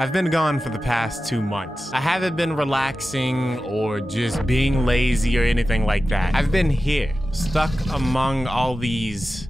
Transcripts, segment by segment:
I've been gone for the past two months. I haven't been relaxing or just being lazy or anything like that. I've been here, stuck among all these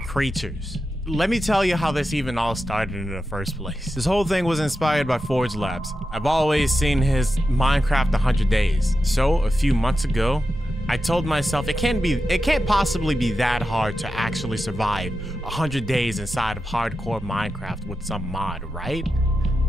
creatures. Let me tell you how this even all started in the first place. This whole thing was inspired by Forge Labs. I've always seen his Minecraft 100 Days. So a few months ago, I told myself it can't be it can't possibly be that hard to actually survive 100 days inside of hardcore Minecraft with some mod, right?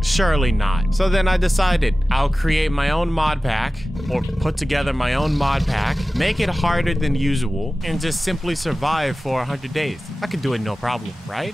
Surely not. So then I decided I'll create my own mod pack or put together my own mod pack, make it harder than usual, and just simply survive for 100 days. I could do it no problem, right?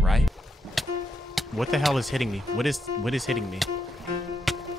Right? What the hell is hitting me? What is what is hitting me?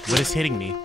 What is hitting me?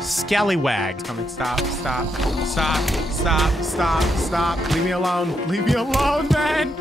Scallywag. Coming. Stop, stop, stop, stop, stop, stop. Leave me alone. Leave me alone, man.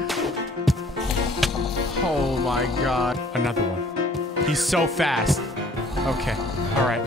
Oh my god. Another one. He's so fast. Okay. All right.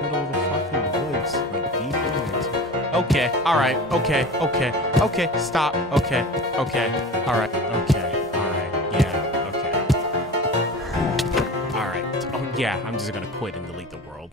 Middle of the fucking woods. Like deep in it. Okay. All right. Okay. Okay. Okay. Stop. Okay. Okay. All right. Okay. All right. Yeah. Okay. All right. Oh, yeah. I'm just gonna quit and delete the world.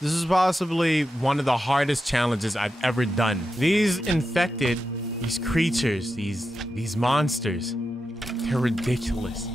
This is possibly one of the hardest challenges I've ever done. These infected, these creatures, these these monsters, they're ridiculous.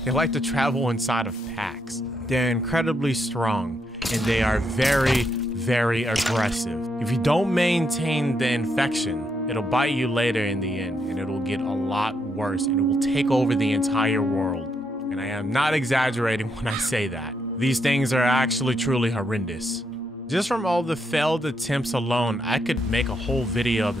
They like to travel inside of packs. They're incredibly strong and they are very, very aggressive. If you don't maintain the infection, it'll bite you later in the end and it'll get a lot worse and it will take over the entire world. And I am not exaggerating when I say that. These things are actually truly horrendous. Just from all the failed attempts alone, I could make a whole video of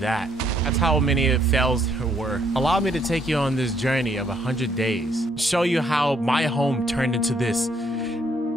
that. That's how many fails there were. Allow me to take you on this journey of 100 days. Show you how my home turned into this,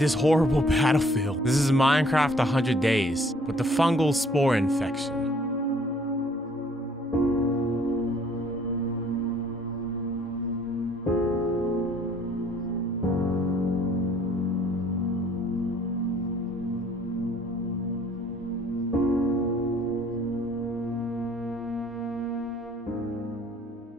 this horrible battlefield. This is Minecraft 100 days with the fungal spore infection.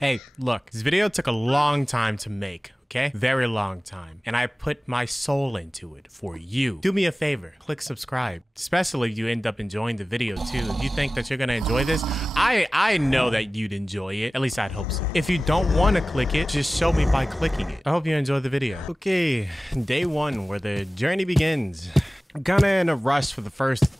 Hey, look, this video took a long time to make, okay? Very long time. And I put my soul into it for you. Do me a favor, click subscribe. Especially if you end up enjoying the video too. If you think that you're gonna enjoy this, I, I know that you'd enjoy it. At least I'd hope so. If you don't wanna click it, just show me by clicking it. I hope you enjoy the video. Okay, day one, where the journey begins. I'm kinda in a rush for the first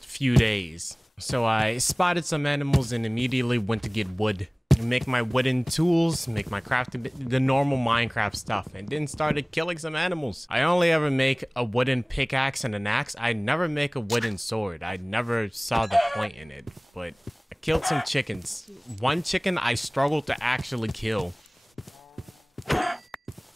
few days. So I spotted some animals and immediately went to get wood make my wooden tools, make my crafting, the normal Minecraft stuff, and then started killing some animals. I only ever make a wooden pickaxe and an axe. I never make a wooden sword. I never saw the point in it, but I killed some chickens. One chicken I struggled to actually kill.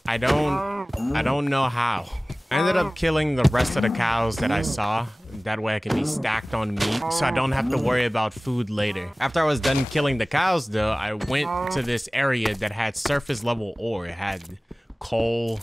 I don't, I don't know how. I ended up killing the rest of the cows that I saw. That way I can be stacked on meat so I don't have to worry about food later. After I was done killing the cows though, I went to this area that had surface level ore. It had coal,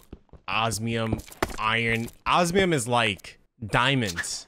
osmium, iron. Osmium is like diamonds,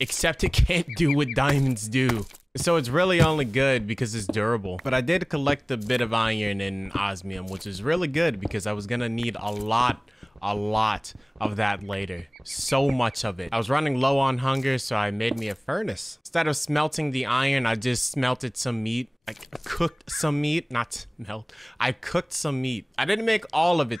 except it can't do what diamonds do. So it's really only good because it's durable. But I did collect a bit of iron and osmium, which is really good because I was gonna need a lot a lot of that later. So much of it. I was running low on hunger, so I made me a furnace. Instead of smelting the iron, I just smelted some meat. I cooked some meat, not melt. I cooked some meat. I didn't make all of it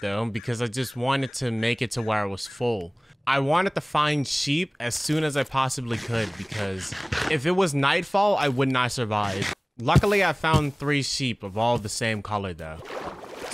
though, because I just wanted to make it to where I was full. I wanted to find sheep as soon as I possibly could because if it was nightfall, I would not survive. Luckily, I found three sheep of all the same color though.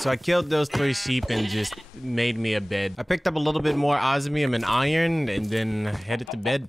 So I killed those three sheep and just made me a bed. I picked up a little bit more osmium and iron and then headed to bed.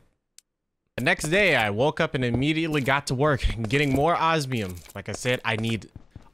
The next day, I woke up and immediately got to work getting more osmium. Like I said, I need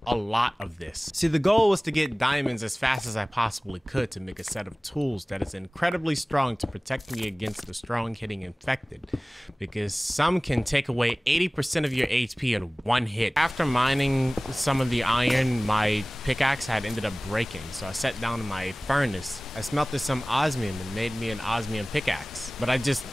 a lot of this. See, the goal was to get diamonds as fast as I possibly could to make a set of tools that is incredibly strong to protect me against the strong hitting infected. Because some can take away 80% of your HP in one hit. After mining some of the iron, my pickaxe had ended up breaking. So I sat down in my furnace. I smelted some osmium and made me an osmium pickaxe. But I just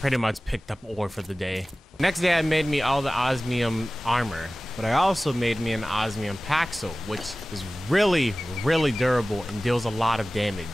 pretty much picked up ore for the day. Next day, I made me all the osmium armor, but I also made me an osmium paxel, which is really, really durable and deals a lot of damage.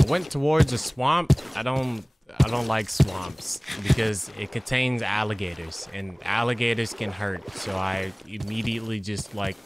I went towards a swamp. I don't I don't like swamps because it contains alligators and alligators can hurt. So I immediately just like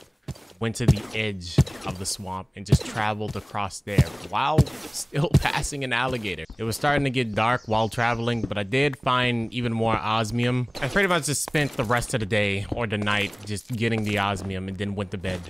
went to the edge of the swamp and just traveled across there while still passing an alligator. It was starting to get dark while traveling, but I did find even more osmium. I pretty much just spent the rest of the day or the night just getting the osmium and then went to bed.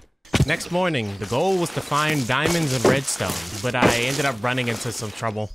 Next morning, the goal was to find diamonds and redstone, but I ended up running into some trouble.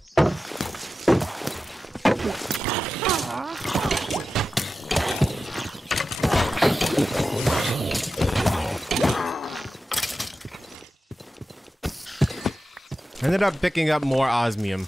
Ended up picking up more osmium.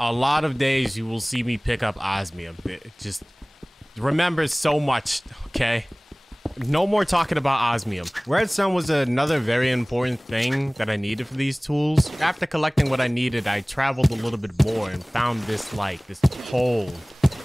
A lot of days you will see me pick up osmium. It just remember so much, okay? No more talking about osmium. Redstone was another very important thing that I needed for these tools. After collecting what I needed, I traveled a little bit more and found this like this hole,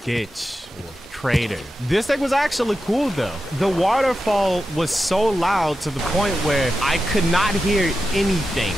ditch, or crater. This thing was actually cool though. The waterfall was so loud to the point where I could not hear anything.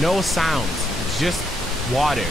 No sounds, just water.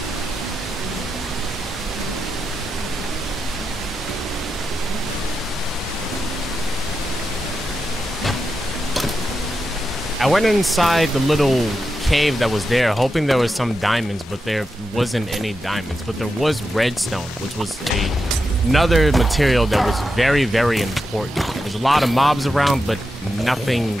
I went inside the little cave that was there, hoping there was some diamonds, but there wasn't any diamonds. But there was redstone, which was a another material that was very, very important. There's a lot of mobs around, but nothing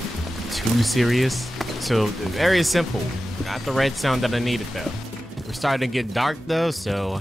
too serious. So very simple. Got the red redstone that I needed though. We're starting to get dark though, so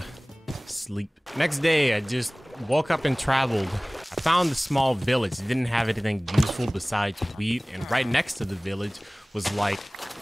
sleep. Next day, I just woke up and traveled. I found a small village. It didn't have anything useful besides wheat, and right next to the village was like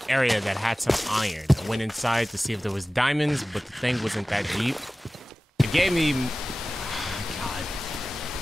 area that had some iron. I went inside to see if there was diamonds, but the thing wasn't that deep. It gave me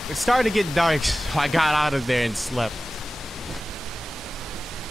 it started to get dark, so I got out of there and slept.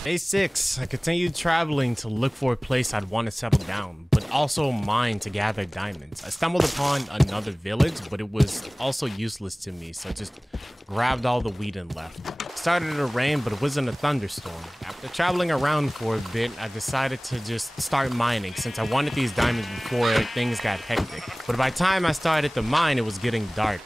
Day 6, I continued traveling to look for a place I'd want to settle down, but also mine to gather diamonds. I stumbled upon another village, but it was also useless to me, so I just grabbed all the wheat and left. It started to rain, but it wasn't a thunderstorm. After traveling around for a bit, I decided to just start mining since I wanted these diamonds before things got hectic. But by the time I started to mine, it was getting dark,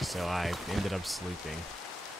so I ended up sleeping.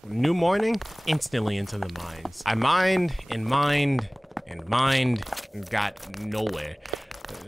New morning, instantly into the mines. I mined and mined and mined and got nowhere.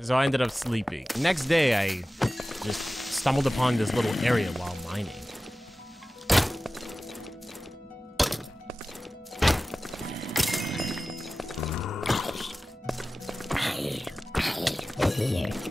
So I ended up sleeping. Next day, I just stumbled upon this little area while mining.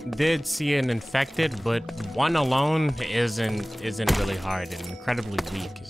Did see an infected, but one alone isn't isn't really hard and incredibly weak.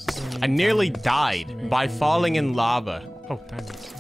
I nearly died by falling in lava. Oh, diamonds.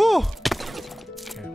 Ooh. Okay.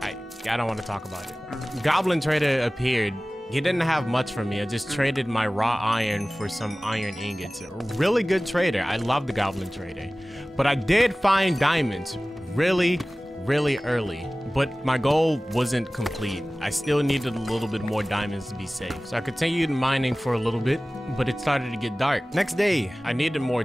I I don't want to talk about it. Goblin Trader appeared. He didn't have much for me. I just traded my raw iron for some iron ingots. Really good trader. I love the Goblin Trader. But I did find diamonds really, really early but my goal wasn't complete. I still needed a little bit more diamonds to be safe. So I continued mining for a little bit, but it started to get dark. Next day, I needed more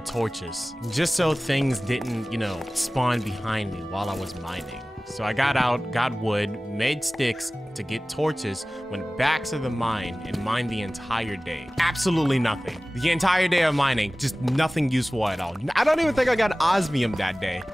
torches, just so things didn't, you know, spawn behind me while I was mining. So I got out, got wood, made sticks to get torches, went back to the mine and mined the entire day. Absolutely nothing. The entire day of mining, just nothing useful at all. I don't even think I got osmium that day.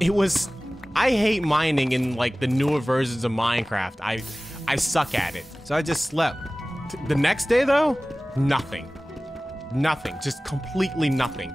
It was I hate mining in like the newer versions of Minecraft. I I suck at it. So I just slept. The next day though, nothing. Nothing. Just completely nothing.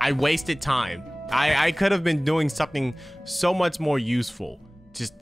I wasted time. I, I could have been doing something so much more useful. Just,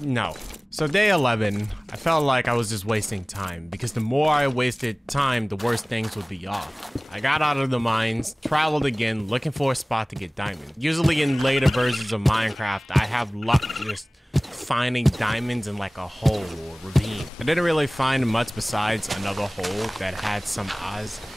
no. So day 11, I felt like I was just wasting time because the more I wasted time, the worse things would be off. I got out of the mines, traveled again, looking for a spot to get diamonds. Usually in later versions of Minecraft, I have luck just finding diamonds in like a hole or ravine. I didn't really find much besides another hole that had some Oz.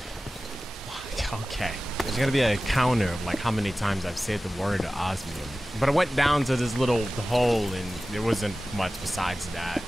Okay. There's gonna be a counter of like how many times I've said the word osmium. But I went down to this little hole and there wasn't much besides that.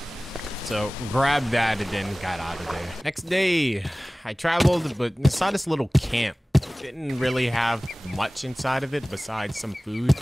So grabbed that and then got out of there. Next day, I traveled, but saw this little camp. Didn't really have much inside of it besides some food.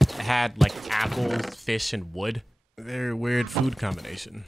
It had like apples, fish, and wood. Very weird food combination.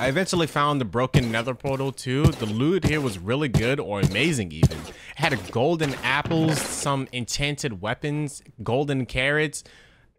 I eventually found the broken nether portal too. The loot here was really good or amazing even. It had a golden apples, some enchanted weapons, golden carrots,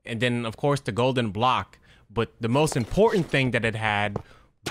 and then of course the golden block. But the most important thing that it had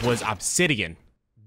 was obsidian.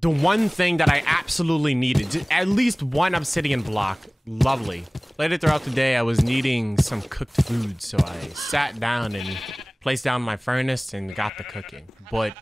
The one thing that I absolutely needed, at least one obsidian block. Lovely. Later throughout the day, I was needing some cooked food, so I sat down and placed down my furnace and got the cooking. But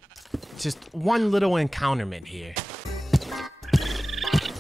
just one little encounterment here.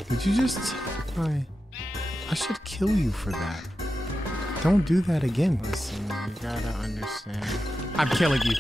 Would you just... I... I should kill you for that. Don't do that again. Listen, you gotta understand. I'm killing you.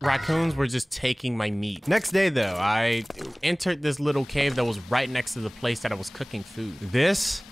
Raccoons were just taking my meat. Next day, though, I entered this little cave that was right next to the place that I was cooking food. This,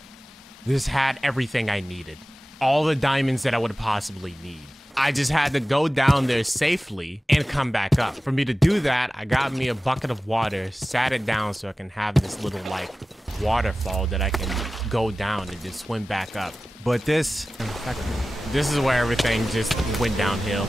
this had everything I needed. All the diamonds that I would possibly need. I just had to go down there safely and come back up. For me to do that, I got me a bucket of water, sat it down so I can have this little like waterfall that I can go down and just swim back up. But this, this is where everything just went downhill.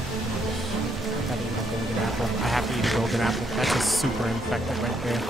I have to eat a golden apple. That's a super infected right there.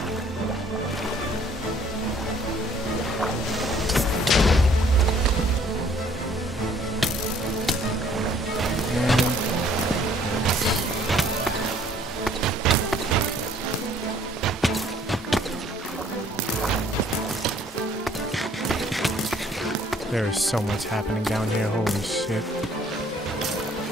There is so much happening down here. Holy shit.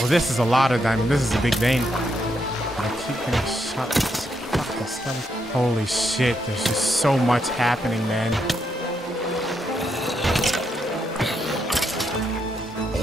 Oh, this is a lot of diamond. This is a big vein. I keep getting shot. Fucking skeleton. Holy shit. There's just so much happening, man.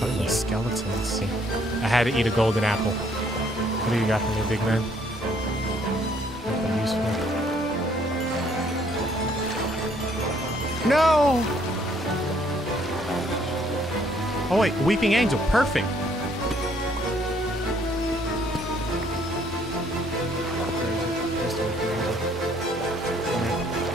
Fucking skeletons. I had to eat a golden apple. What do you got for me, big man? No! Oh wait, Weeping Angel, perfect.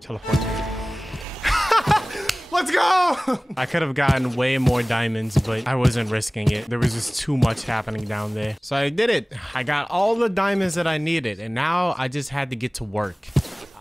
Teleport. Let's go! I could have gotten way more diamonds, but I wasn't risking it. There was just too much happening down there. So I did it. I got all the diamonds that I needed, and now I just had to get to work.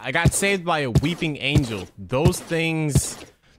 I got saved by a weeping angel. Those things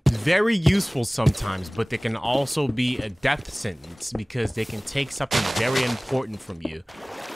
very useful sometimes, but they can also be a death sentence because they can take something very important from you.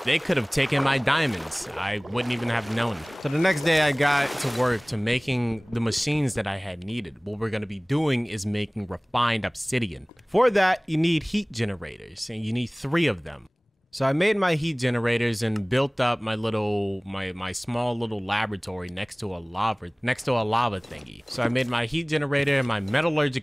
They could have taken my diamonds. I wouldn't even have known. So the next day I got to work to making the machines that I had needed. What we're going to be doing is making refined obsidian. For that, you need heat generators and you need three of them. So I made my heat generators and built up my little, my, my small little laboratory next to a lava, next to a lava thingy. So I made my heat generator and my metallurgic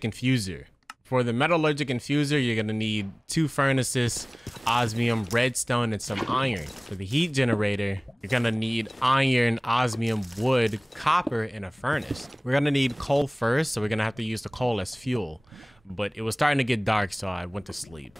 infuser. For the metallurgic infuser, you're gonna need two furnaces, osmium, redstone, and some iron. For the heat generator, you're gonna need iron, osmium, wood, copper, and a furnace. We're gonna need coal first, so we're gonna have to use the coal as fuel. But it was starting to get dark, so I went to sleep.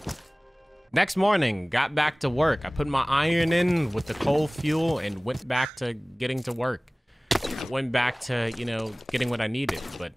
Next morning, got back to work. I put my iron in with the coal fuel and went back to getting to work. I went back to, you know, getting what I needed, but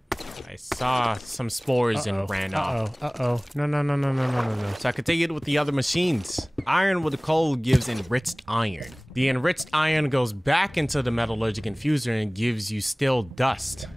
I saw some spores and ran off. Uh-oh, uh-oh. No, no, no, no, no, no, no, no. So I could take it with the other machines. Iron with the coal gives enriched iron. The enriched iron goes back into the metallurgic infuser and gives you steel dust.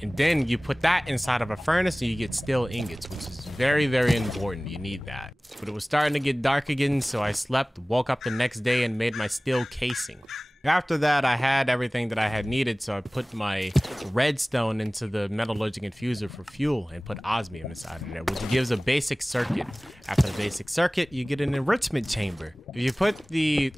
And then you put that inside of a furnace and you get steel ingots, which is very, very important. You need that. But it was starting to get dark again, so I slept, woke up the next day and made my steel casing. After that, I had everything that I had needed, so I put my redstone into the metallurgic infuser for fuel and put osmium inside of there, which gives a basic circuit. After the basic circuit, you get an enrichment chamber. If you put the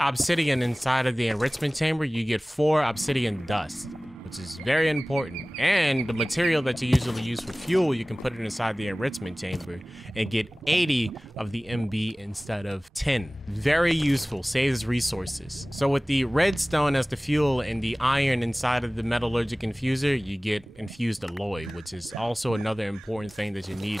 obsidian inside of the enrichment chamber, you get four obsidian dust is very important. And the material that you usually use for fuel, you can put it inside the enrichment chamber and get 80 of the MB instead of 10. Very useful, saves resources. So with the redstone as the fuel and the iron inside of the metallurgic infuser, you get infused alloy, which is also another important thing that you need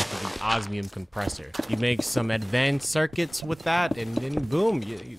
for the osmium compressor. You make some advanced circuits with that and then boom, you, you,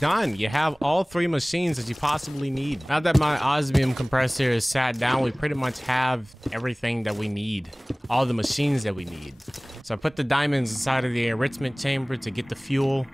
done. You have all three machines that you possibly need. Now that my osmium compressor is sat down, we pretty much have everything that we need. All the machines that we need. So I put the diamonds inside of the enrichment chamber to get the fuel.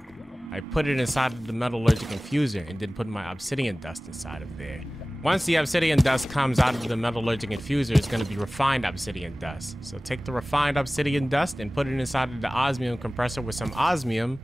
I put it inside of the metallurgic infuser and then put my obsidian dust inside of there. Once the obsidian dust comes out of the metallurgic infuser, it's going to be refined obsidian dust. So take the refined obsidian dust and put it inside of the osmium compressor with some osmium,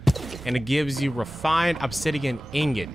and it gives you refined obsidian ingot.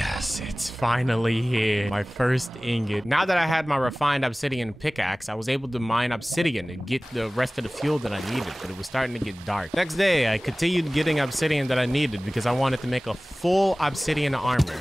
Yes, it's finally here. My first ingot. Now that I had my refined obsidian pickaxe, I was able to mine obsidian and get the rest of the fuel that I needed, but it was starting to get dark. Next day, I continued getting obsidian that I needed because I wanted to make a full obsidian armor,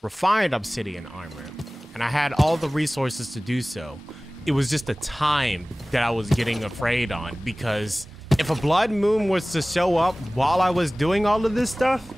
refined obsidian armor, and I had all the resources to do so. It was just the time that I was getting afraid on because if a blood moon was to show up while I was doing all of this stuff,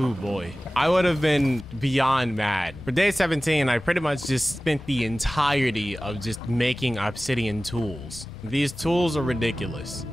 Oh boy. I would have been beyond mad. For day 17, I pretty much just spent the entirety of just making obsidian tools. These tools are ridiculous.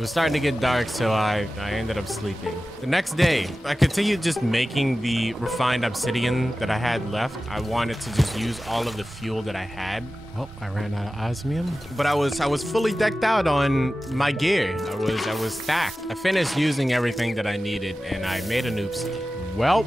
It was starting to get dark, so I, I ended up sleeping. The next day, I continued just making the refined obsidian that I had left. I wanted to just use all of the fuel that I had. Oh, I ran out of osmium. But I was I was fully decked out on my gear. I was I was stacked. I finished using everything that I needed and I made an oopsie. Well,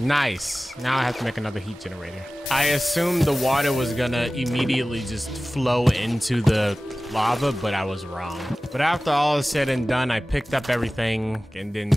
Nice. Now I have to make another heat generator. I assumed the water was gonna immediately just flow into the lava, but I was wrong. But after all is said and done, I picked up everything and then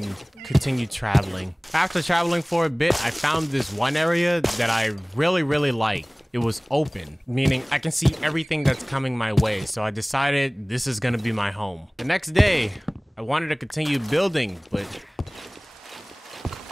continued traveling. After traveling for a bit, I found this one area that I really, really like. It was open, meaning I can see everything that's coming my way. So I decided this is gonna be my home. The next day, I wanted to continue building, but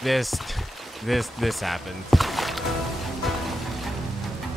this this this happened.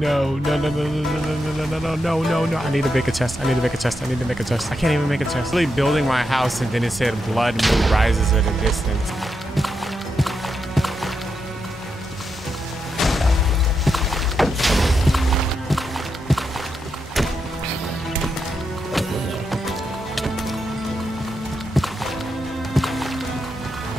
No, no, no, no, no, no, no, no, no, no, no, no. I need to make a chest. I need to make a chest. I need to make a chest. I can't even make a chest. Really building my house and then it said blood moon rises at a distance.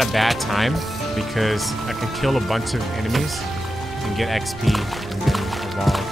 A bad time because I can kill a bunch of enemies and get XP and then evolve.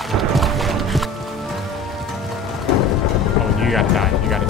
Oh, you gotta die. You gotta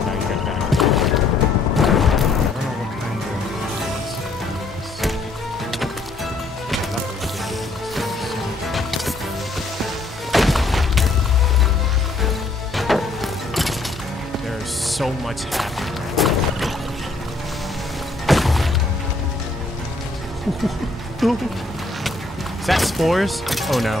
Is that spores? Oh no.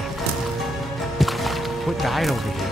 What died over here?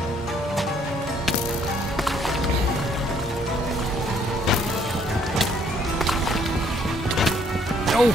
No!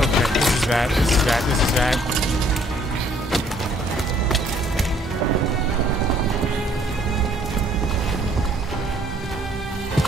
Okay, this is that, this is that, this is that.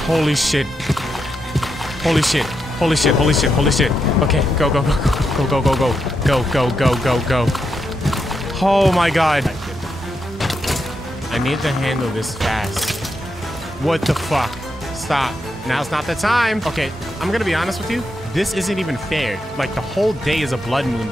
Holy shit. Holy shit. Holy shit. Holy shit. Holy shit. Okay, go, go, go, go, go, go, go, go, go, go, go, go. Oh my god. I need to handle this fast. What the fuck? Stop. Now's not the time. Okay, I'm gonna be honest with you. This isn't even fair. Like, the whole day is a blood moon,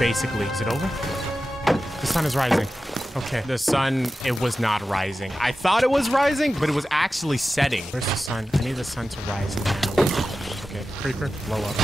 basically. Is it over? The sun is rising. Okay, the sun, it was not rising. I thought it was rising, but it was actually setting. Where's the sun? I need the sun to rise now. Creeper, blow up.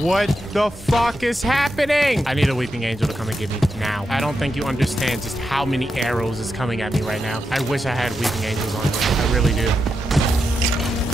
What the fuck is happening? I need a weeping angel to come and get me now. I don't think you understand just how many arrows is coming at me right now. I wish I had weeping angels on. I really do.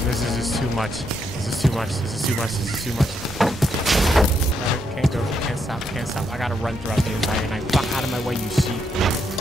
This is just too much. This is too much. This is too much. This is too much. Can't go. Can't stop. Can't stop. I gotta run throughout the entire night. Fuck out of my way, you sheep.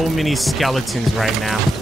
So many skeletons right now.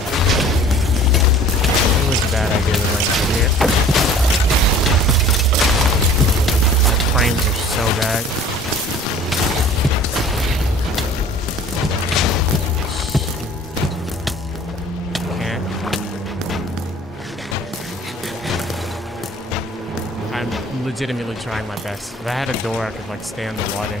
Legitimately trying my best. If I had a door, I could like stay on the water.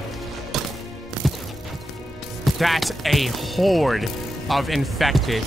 That's a horde of infected.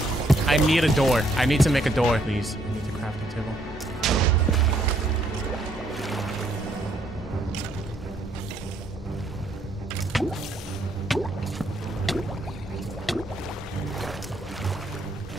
I need a door. I need to make a door, please. I need to craft a table.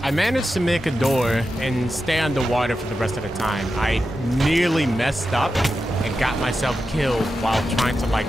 I managed to make a door and stay underwater for the rest of the time. I nearly messed up and got myself killed while trying to like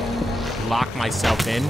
lock myself in.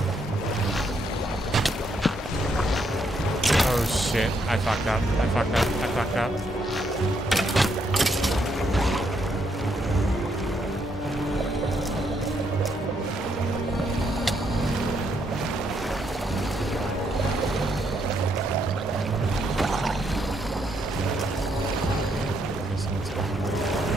Oh shit, I fucked up. I fucked up. I fucked up.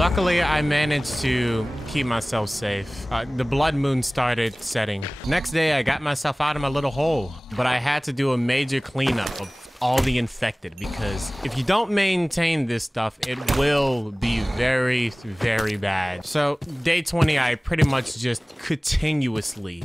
Luckily, I managed to keep myself safe. Uh, the blood moon started setting. Next day, I got myself out of my little hole, but I had to do a major cleanup of all the infected because if you don't maintain this stuff, it will be very, very bad. So day 20, I pretty much just continuously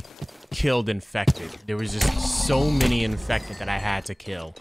killed infected. There was just so many infected that I had to kill.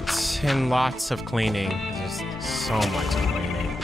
Lots and lots of cleaning. Just so much cleaning.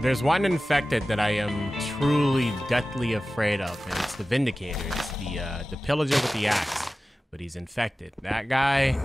There's one infected that I am truly deathly afraid of, and it's the Vindicator. It's the uh, the pillager with the axe, but he's infected. That guy,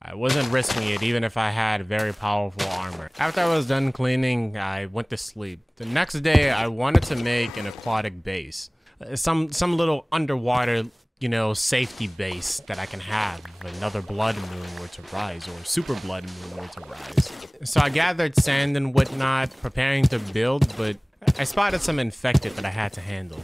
I wasn't risking it, even if I had very powerful armor. After I was done cleaning, I went to sleep. The next day, I wanted to make an aquatic base, Uh, some some little underwater you know, safety base that I can have if another blood moon were to rise or super blood moon were to rise. So I gathered sand and whatnot, preparing to build, but I spotted some infected that I had to handle.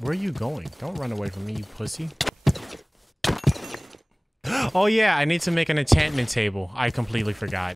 Where are you going? Don't run away from me, you pussy. Oh yeah, I need to make an enchantment table. I completely forgot.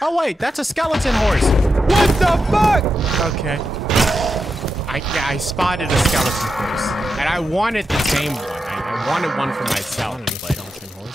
Oh wait, that's a skeleton horse. What the fuck? Okay. I, yeah, I spotted a skeleton horse, and I wanted the tame one. I, I wanted one for myself, but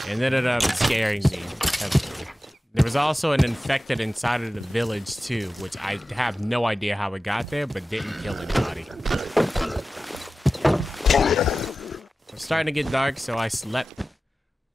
it ended up scaring me heavily. There was also an infected inside of the village too, which I have no idea how it got there, but didn't kill anybody. It's starting to get dark, so I slept.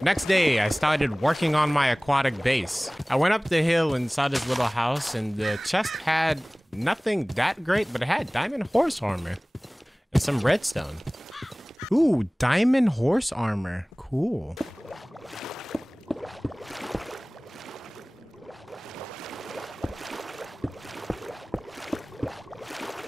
Next day, I started working on my aquatic base. I went up the hill and saw this little house, and the chest had nothing that great, but it had diamond horse armor and some redstone. Ooh, diamond horse armor. Cool.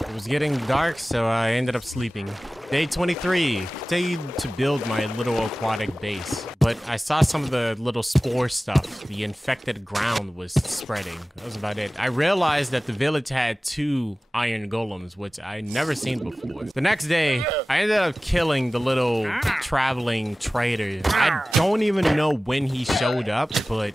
It was getting dark, so I ended up sleeping. Day 23, continued to build my little aquatic base, but I saw some of the little spore stuff. The infected ground was spreading. That was about it. I realized that the village had two iron golems, which I never seen before. The next day, I ended up killing the little traveling trader. I don't even know when he showed up, but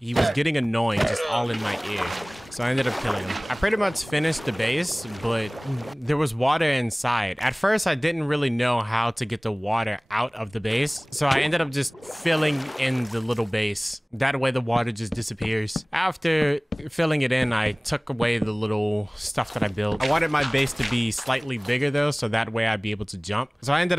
he was getting annoying just all in my ear. So I ended up killing him. I pretty much finished the base, but there was water inside. At first, I didn't really know how to get the water out of the base. So I ended up just filling in the little base. That way the water just disappears. After filling it in, I took away the little stuff that I built. I wanted my base to be slightly bigger though, so that way I'd be able to jump. So I ended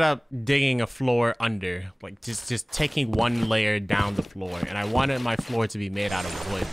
up digging a floor under, like just, just taking one layer down the floor. And I wanted my floor to be made out of wood.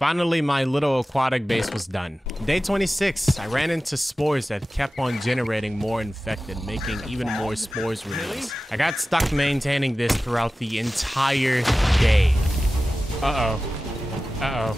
Finally, my little aquatic base was done. Day 26, I ran into spores that kept on generating more infected, making even more spores release. I got stuck maintaining this throughout the entire day. Uh-oh. Uh-oh.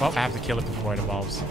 Well, I have to kill it before it evolves.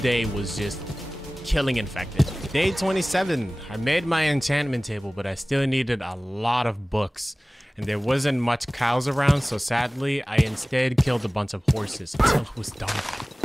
Day was just killing infected. Day 27, I made my enchantment table, but I still needed a lot of books. And there wasn't much cows around, so sadly, I instead killed a bunch of horses until it was dark.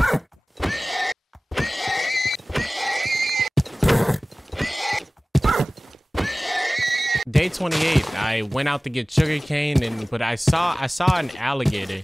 Day 28, I went out to get sugarcane, and but I saw I saw an alligator,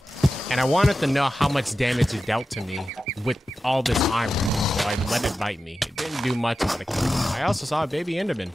and I wanted to know how much damage it dealt to me with all this armor. So I let it bite me. It didn't do much, I also saw a baby Enderman.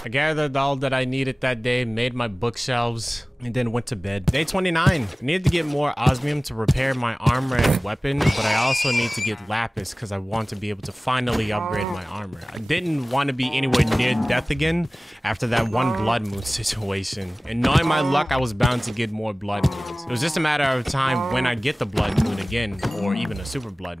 I gathered all that I needed that day, made my bookshelves, and then went to bed. Day 29. I needed to get more osmium to repair my armor and weapon, but I also need to get lapis because I want to be able to finally upgrade my armor. I didn't want to be anywhere near death again after that one blood moon situation. And knowing my luck, I was bound to get more blood moons. It was just a matter of time when I get the blood moon again, or even a super blood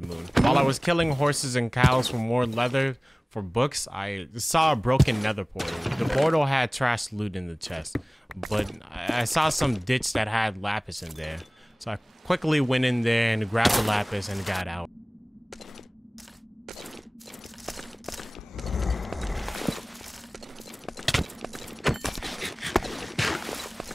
moon. While I was killing horses and cows for more leather, for books, I saw a broken nether portal. The portal had trash loot in the chest, but I saw some ditch that had lapis in there. So I quickly went in there and grabbed the lapis and got out.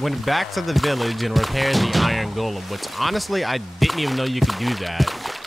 Went back to the village and repaired the iron golem, which honestly, I didn't even know you could do that.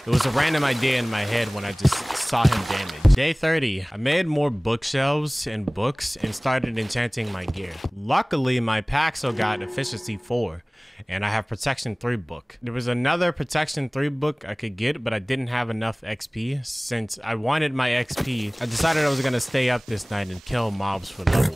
It was a random idea in my head when I just saw him damage. Day 30, I made more bookshelves and books and started enchanting my gear. Luckily, my Paxel got efficiency 4 and I have protection 3 book. There was another protection 3 book I could get, but I didn't have enough XP. Since I wanted my XP, I decided I was gonna stay up this night and kill mobs for level.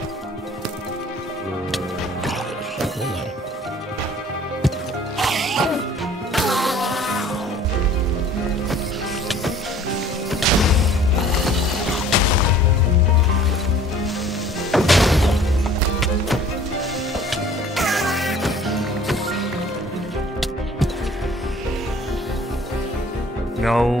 No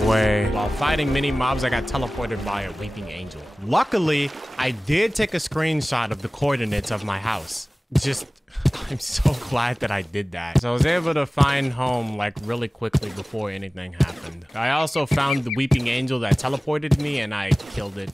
way. While fighting mini mobs, I got teleported by a weeping angel. Luckily, I did take a screenshot of the coordinates of my house. Just, I'm so glad that I did that. So I was able to find home like really quickly before anything happened. I also found the weeping angel that teleported me and I killed it.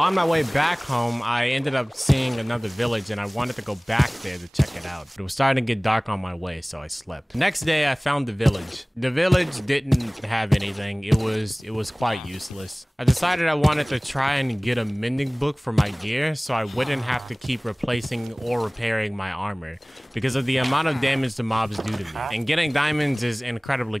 On my way back home, I ended up seeing another village and I wanted to go back there to check it out. It was starting to get dark on my way, so I slept. Next day, I found the village. The village didn't have anything. It was it was quite useless. I decided I wanted to try and get a mending book for my gear so I wouldn't have to keep replacing or repairing my armor because of the amount of damage the mobs do to me. And getting diamonds is incredibly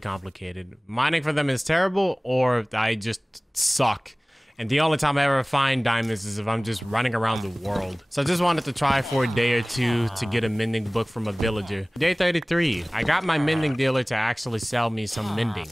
complicated. Mining for them is terrible or I just suck. And the only time I ever find diamonds is if I'm just running around the world. So I just wanted to try for a day or two to get a mending book from a villager. Day 33, I got my mending dealer to actually sell me some mending.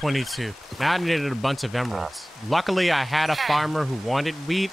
22. Now I needed a bunch of emeralds. Luckily, I had a farmer who wanted wheat,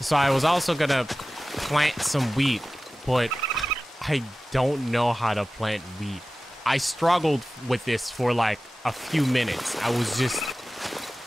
so I was also gonna plant some wheat, but I don't know how to plant wheat. I struggled with this for like a few minutes. I was just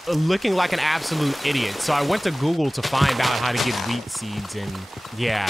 looking like an absolute idiot. So I went to Google to find out how to get wheat seeds and yeah,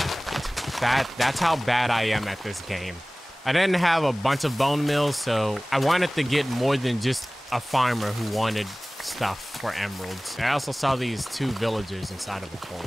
that that's how bad I am at this game. I didn't have a bunch of bone meal, so I wanted to get more than just a farmer who wanted stuff for emeralds. I also saw these two villagers inside of a hole.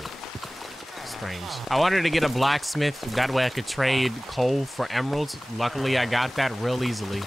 Strange. I wanted to get a blacksmith. That way I could trade coal for emeralds. Luckily, I got that real easily.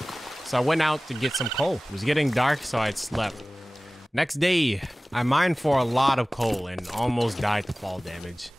So I went out to get some coal. It was getting dark, so I slept. Next day, I mined for a lot of coal and almost died to fall damage.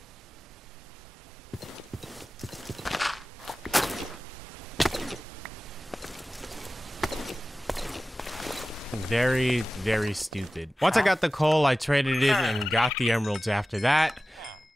Very, very stupid. Once I got the coal, I traded it and got the emeralds after that.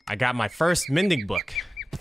I got my first mending book,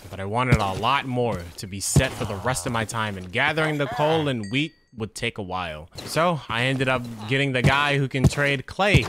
but I wanted a lot more to be set for the rest of my time, and gathering the coal and wheat would take a while. So I ended up getting the guy who can trade clay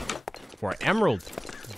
for emerald.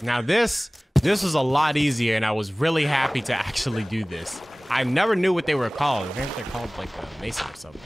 Now this, this was a lot easier, and I was really happy to actually do this. I never knew what they were called. I think they're called like a mason or something.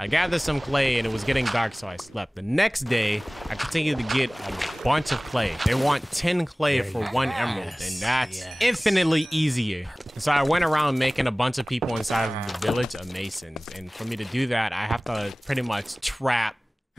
I gathered some clay and it was getting dark, so I slept. The next day, I continued to get a bunch of clay. They want 10 clay for one emerald, and that's yes. infinitely easier. So I went around making a bunch of people inside of the village of masons. And for me to do that, I have to pretty much trap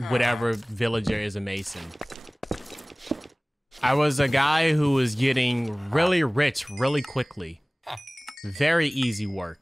whatever villager is a mason. I was a guy who was getting really rich really quickly. Very easy work.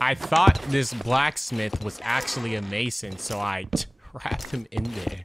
I thought this blacksmith was actually a mason, so I trapped him in there.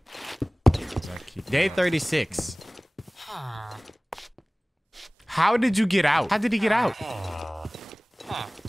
Day 36. How did you get out? How did he get out?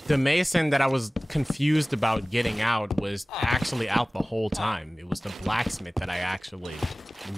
The mason that I was confused about getting out was actually out the whole time. It was the blacksmith that I actually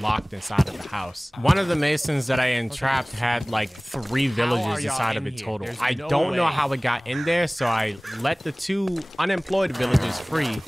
locked inside of the house. One of the masons that I entrapped had like three villagers inside of it total. I don't know how it got in there, so I let the two unemployed villagers free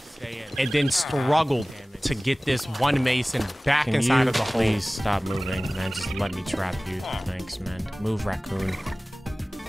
and then struggled to get this one mason back Can inside of the hole. Please stop moving, man. Just let me trap you. Thanks, man. Move, raccoon.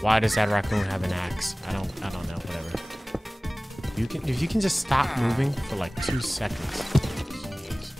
Why does that raccoon have an axe? I You can, if you can just stop ah. moving for like two seconds. Jeez.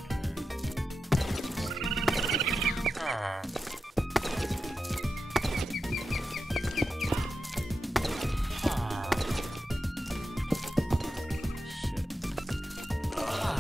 Shit.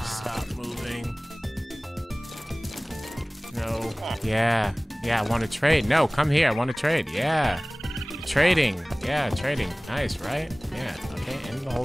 Stop moving. No. Yeah. Yeah, I want to trade. No, come here. I want to trade. Yeah. Trading. Yeah, trading. Nice, right?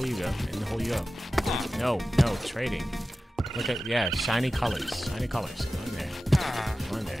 Hole you go. In the hole you go. No, no, trading. Look at, yeah, shiny colors. Shiny colors. Go in there. Go in there.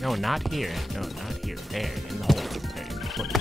No, not here. No, not here. There, in the hole. There.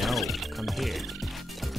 No, come here.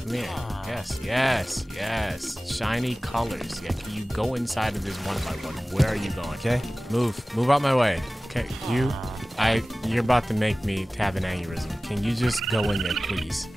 Come here. Yes, yes, yes. Shiny colors. Yeah, can you go inside of this one by one? Where are you going? Okay, move. Move out my way. Okay, you. I. You're about to make me have an aneurysm. Can you just go in there, please?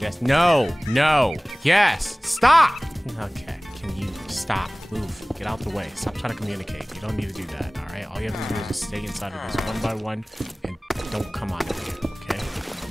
Yes. No. No. Yes. Stop. Okay. Can you stop? Move. Get out the way. Stop trying to communicate. You don't need to do that. All right. All you have to do is stay inside of this one by one and don't come out of here. Okay.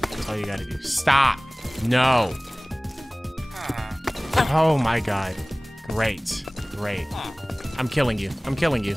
That's all you got to do. Stop. No. Oh my god. Great. Great. I'm killing you. I'm killing you.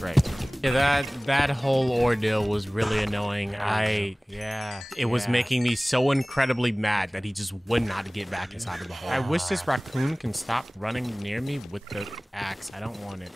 Right. Yeah, that that whole ordeal was really annoying. I yeah, it was Yeah. making me so incredibly mad that he just would not get back inside of the hole. I wish this raccoon can stop running near me with the axe. I don't want it.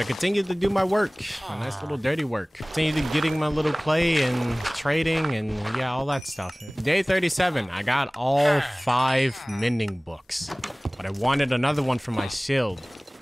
I continue to do my work, my nice little dirty work. Continue to getting my little play and trading and yeah, all that stuff. Day 37, I got all five mending books, but I wanted another one for my shield.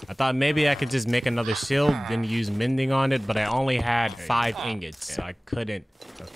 I thought maybe I could just make another shield and use mending on it, but I only had five ingots, so I couldn't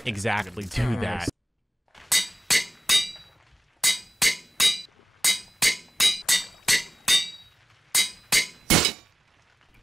exactly do that.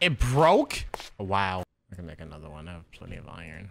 It broke? Wow. I can make another one. I have plenty of iron.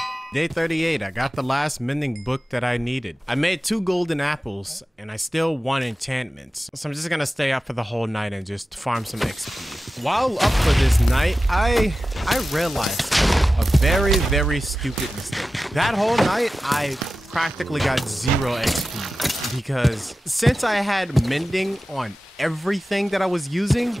Day 38, I got the last mending book that I needed. I made two golden apples, and I still want enchantments. So I'm just gonna stay up for the whole night and just farm some XP. While up for this night, I I realized a very, very stupid mistake. That whole night, I practically got zero XP because since I had mending on everything that I was using,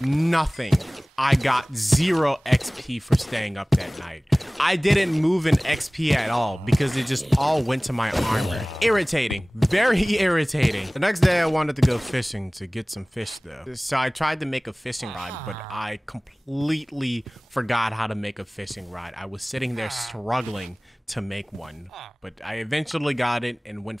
nothing. I got zero XP for staying up that night. I didn't move an XP at all because it just all went to my armor. Irritating. Very irritating. The next day I wanted to go fishing to get some fish though. So I tried to make a fishing rod, but I completely forgot how to make a fishing rod. I was sitting there struggling to make one, but I eventually got it and went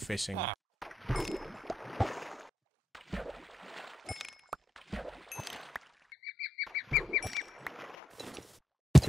fishing.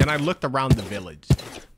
Then I looked around the village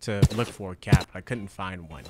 to look for a cat, I couldn't find one.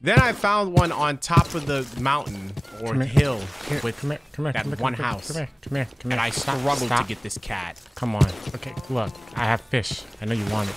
Then I found one on top of the mountain or hill with come here, come here, that come here, one come here, house. Come here, come here, come And. I Stop, struggled stop. to get this cat. Come on. Okay, look, I have fish. I know you want it.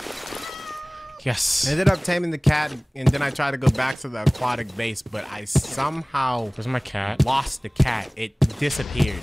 Yes. I ended up taming the cat, and then I tried to go back to the aquatic base, but I somehow Where's my cat? lost the cat. It disappeared.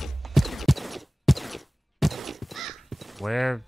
Where?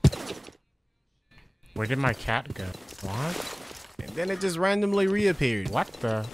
Where did my cat go? What? And then it just randomly reappeared. What the?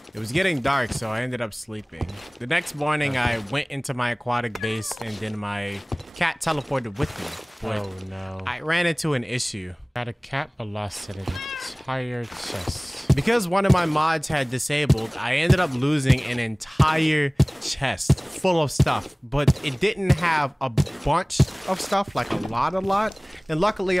It was getting dark, so I ended up sleeping. The next morning, I went into my aquatic base, and then my cat teleported with me. But Oh no. I ran into an issue. got a cat but lost an entire chest. Because one of my mods had disabled, I ended up losing an entire chest full of stuff. But it didn't have a bunch of stuff, like a lot, a lot. And luckily,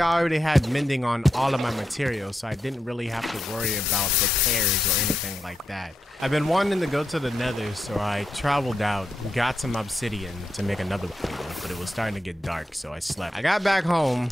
I already had mending on all of my materials, so I didn't really have to worry about repairs or anything like that. I've been wanting to go to the nether, so I traveled out, got some obsidian to make another portal, but it was starting to get dark, so I slept. I got back home,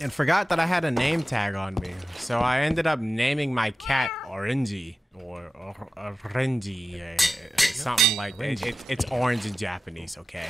and forgot that I had a name tag on me. So I ended up naming my cat Orangey or, or, or uh, something like that. It, it's orange in Japanese, okay?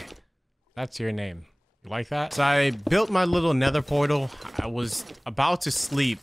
That's your name. You like that? So I built my little nether portal. I was about to sleep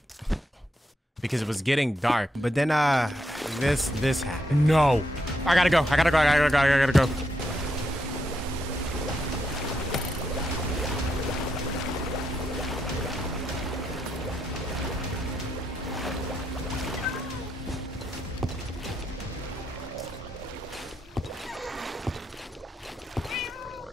because it was getting dark. But then uh this this happened. No. I gotta go. I gotta go. I gotta go. I gotta go.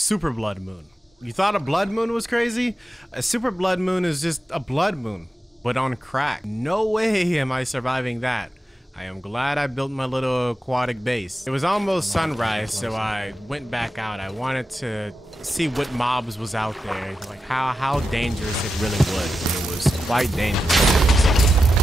Super blood moon. You thought a blood moon was crazy? A super blood moon is just a blood moon, but on crack. No way am I surviving that. I am glad I built my little aquatic base. It was almost sunrise, so I went back out. I wanted to see what mobs was out there, like how, how dangerous it really was. It was quite dangerous.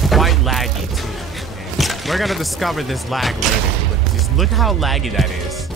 quite laggy too. And we're gonna discover this lag later, but just look how laggy that is.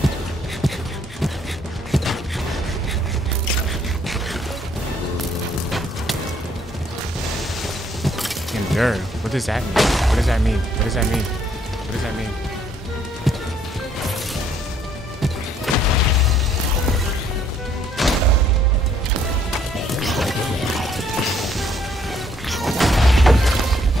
Endure. What does that mean? What does that mean? What does that mean? What does that mean?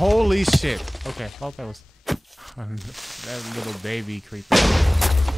Holy shit. Okay, well that was that little baby creeper.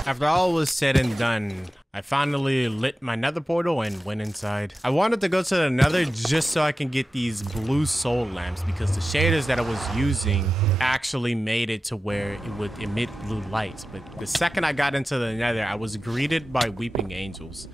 After all was said and done, I finally lit my nether portal and went inside. I wanted to go to the nether just so I can get these blue soul lamps because the shaders that I was using actually made it to where it would emit blue lights. But the second I got into the nether, I was greeted by weeping angels.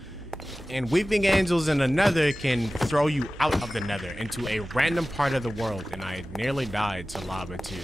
And weeping angels in the nether can throw you out of the nether into a random part of the world. And I nearly died to lava too.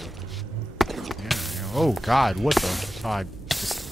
Yeah, yeah. Oh God, what the? Oh, I just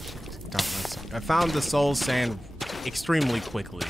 I found the soul sand extremely quickly.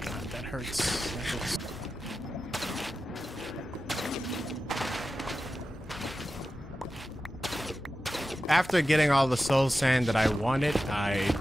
God, oh, that hurts. That hurts. After getting all the soul sand that I wanted, I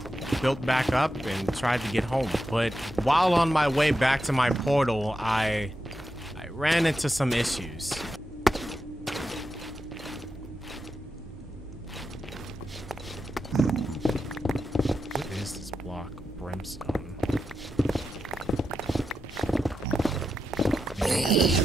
built back up and tried to get home. But while on my way back to my portal, I I ran into some issues. What is this block? Brimstone.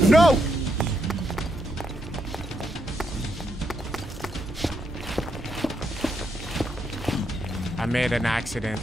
No! I made an accident.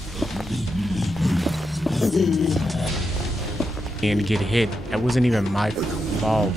And get hit. That wasn't even my fault.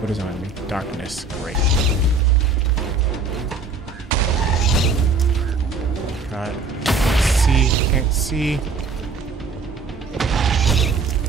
What is on me? Darkness. Great. God. See. Can't see.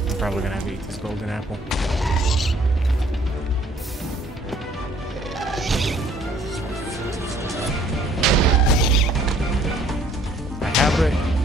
I'm probably gonna have to eat this golden apple.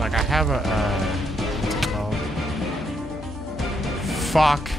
Like I have a, uh, fuck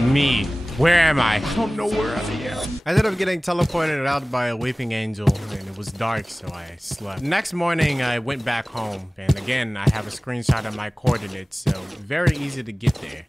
me. Where am I? I don't know where I am. I ended up getting teleported out by a weeping angel and it was dark, so I slept. Next morning, I went back home and again, I have a screenshot of my coordinates, so very easy to get there.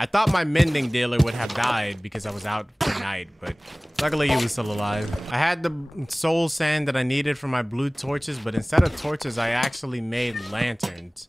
I thought my mending dealer would have died because I was out for night, but luckily he was still alive. I had the soul sand that I needed for my blue torches, but instead of torches, I actually made lanterns.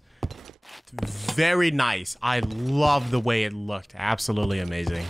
Very nice. I love the way it looked. Absolutely amazing.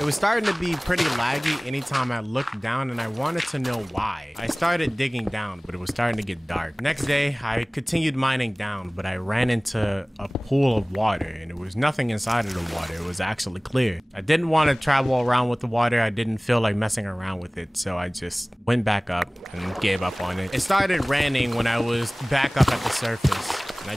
It was starting to be pretty laggy anytime I looked down and I wanted to know why. I started digging down, but it was starting to get dark. Next day, I continued mining down, but I ran into a pool of water and there was nothing inside of the water. It was actually clear. I didn't want to travel around with the water. I didn't feel like messing around with it, so I just went back up and gave up on it. It started raining when I was back up at the surface. I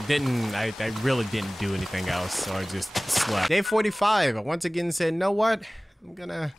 didn't, I, I really didn't do anything else, so I just slept. Day 45, I once again said, know what? I'm gonna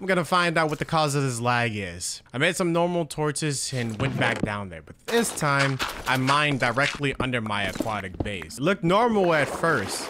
I'm gonna find out what the cause of this lag is. I made some normal torches and went back down there, but this time I mined directly under my aquatic base. It looked normal at first,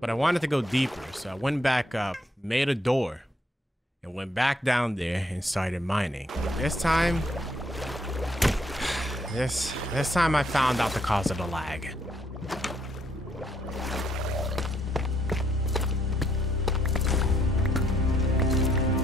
but I wanted to go deeper, so I went back up, made a door, and went back down there and started mining. This time, this this time I found out the cause of the lag.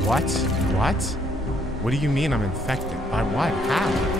What? What? What do you mean I'm infected? By what? How?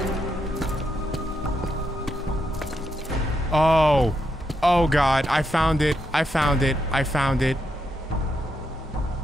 Oh. Oh god, I found it. I found it. I found it.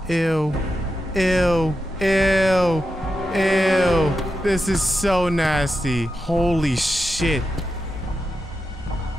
Ew. Ew. Ew. Ew. This is so nasty. Holy shit.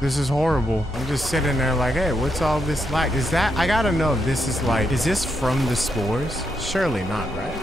This is horrible. I'm just sitting there like, hey, what's all this like? Is that, I gotta know if this is like, is this from the spores? Surely not, right?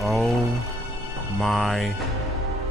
Oh my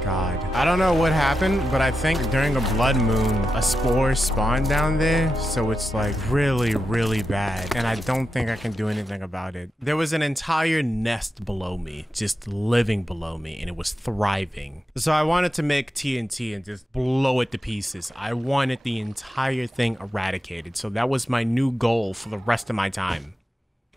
God. I don't know what happened, but I think during a blood moon, a spore spawned down there. So it's like really, really bad. And I don't think I can do anything about it. There was an entire nest below me, just living below me, and it was thriving. So I wanted to make TNT and just blow it to pieces. I wanted the entire thing eradicated. So that was my new goal for the rest of my time.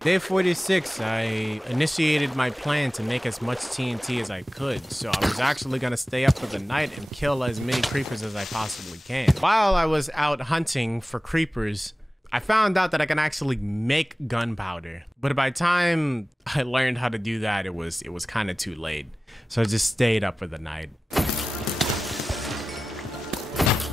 Day 46, I initiated my plan to make as much TNT as I could, so I was actually going to stay up for the night and kill as many creepers as I possibly can. While I was out hunting for creepers, I found out that I can actually make gunpowder, but by the time I learned how to do that, it was it was kind of too late. So I just stayed up for the night.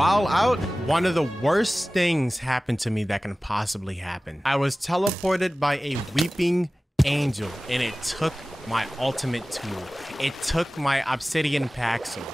While out, one of the worst things happened to me that can possibly happen. I was teleported by a weeping angel and it took my ultimate tool. It took my obsidian paxel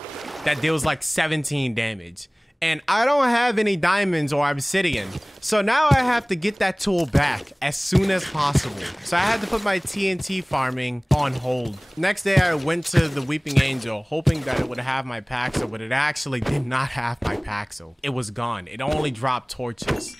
that deals like 17 damage and I don't have any diamonds or obsidian. So now I have to get that tool back as soon as possible. So I had to put my TNT farming on hold. Next day, I went to the Weeping Angel, hoping that it would have my Paxel, but it actually did not have my Paxel. It was gone. It only dropped torches.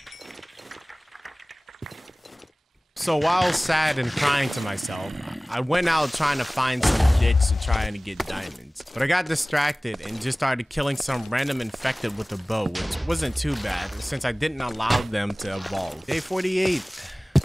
So while sad and crying to myself, I went out trying to find some ditch to try and get diamonds. But I got distracted and just started killing some random infected with a bow, which wasn't too bad since I didn't allow them to evolve. Day 48.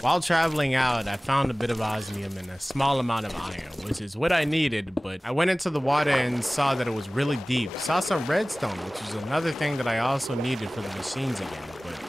While traveling out, I found a bit of osmium and a small amount of iron, which is what I needed, but I went into the water and saw that it was really deep. Saw some redstone, which is another thing that I also needed for the machines again, but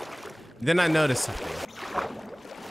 then I noticed something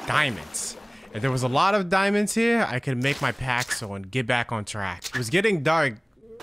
diamonds. If there was a lot of diamonds here, I could make my Paxel and get back on track. It was getting dark,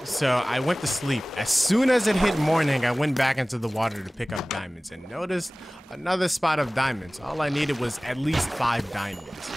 so I went to sleep. As soon as it hit morning, I went back into the water to pick up diamonds and noticed another spot of diamonds. All I needed was at least five diamonds.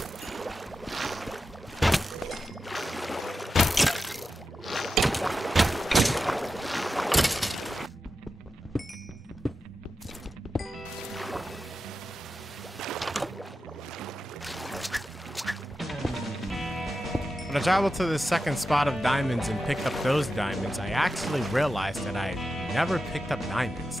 Traveled to the second spot of diamonds and picked up those diamonds, I actually realized that I never picked up diamonds.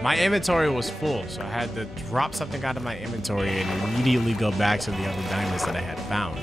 My inventory was full, so I had to drop something out of my inventory and immediately go back to the other diamonds that I had found.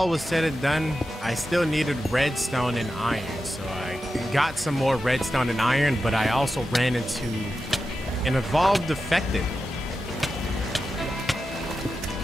All was said and done, I still needed redstone and iron, so I got some more redstone and iron, but I also ran into an evolved defective.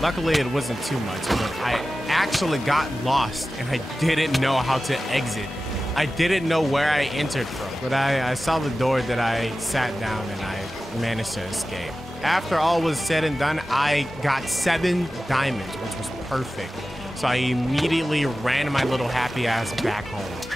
Luckily, it wasn't too much, but I actually got lost and I didn't know how to exit. I didn't know where I entered from, but I, I saw the door that I sat down and I managed to escape. After all was said and done, I got seven diamonds, which was perfect. So I immediately ran my little happy ass back home.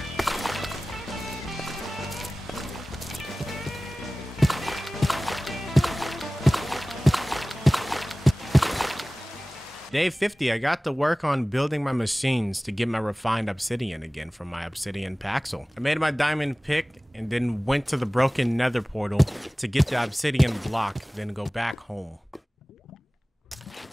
Day 50, I got to work on building my machines to get my refined obsidian again from my obsidian paxel. I made my diamond pick and then went to the broken nether portal to get the obsidian block, then go back home.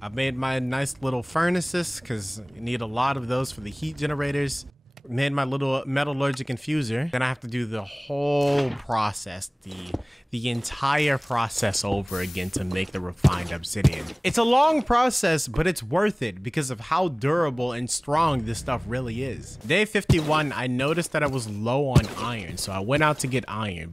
I made my nice little furnaces because you need a lot of those for the heat generators. Made my little metallurgic infuser. Then I have to do the whole process, the the entire process over again to make the refined obsidian. It's a long process, but it's worth it because of how durable and strong this stuff really is. Day 51, I noticed that I was low on iron, so I went out to get iron,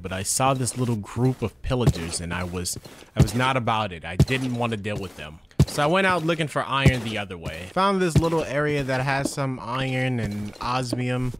but I saw this little group of pillagers and I was I was not about it. I didn't want to deal with them. So I went out looking for iron the other way. Found this little area that has some iron and osmium.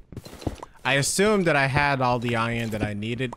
I assumed that I had all the iron that I needed,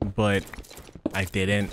but I didn't.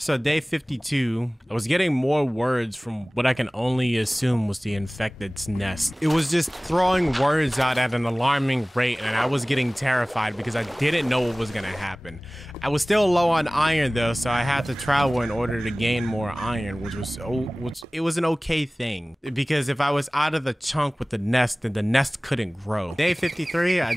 So day 52, I was getting more words from what I can only assume was the infected's nest. It was just throwing words out at an alarming rate and I was getting terrified because I didn't know what was gonna happen. I was still low on iron though, so I had to travel in order to gain more iron, which was oh, which it was an okay thing because if I was out of the chunk with the nest, then the nest couldn't grow. Day 53, I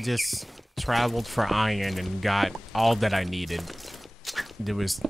just traveled for iron and got all that I needed. There was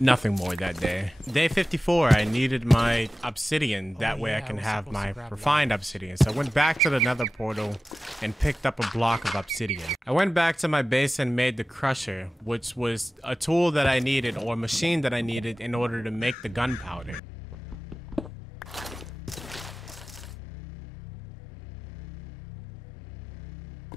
nothing more that day. Day 54, I needed my obsidian. That oh, way yeah, I can I have my refined that. obsidian. So I went back to the nether portal and picked up a block of obsidian. I went back to my base and made the crusher, which was a tool that I needed or a machine that I needed in order to make the gunpowder.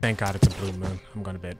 Thank God it's a blue moon. I'm going to bed.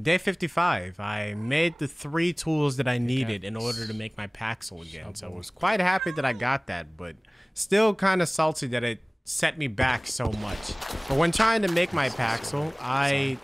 Day 55, I made the three tools that I needed in order to make my Paxel again. So I was quite happy that I got that, but still kind of salty that it set me back so much. But when trying to make my Paxel, I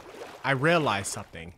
I realized something.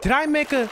Did I make a...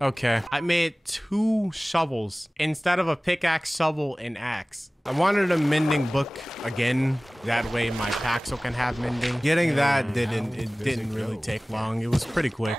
Okay. I made two shovels instead of a pickaxe, shovel, and axe. I wanted a mending book again. That way my Paxel can have mending. Getting that didn't it didn't really take long. It was pretty quick.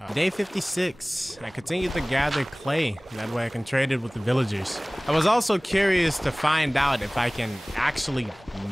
Uh, day 56. I continued to gather clay. That way I can trade it with the villagers. I was also curious to find out if I can actually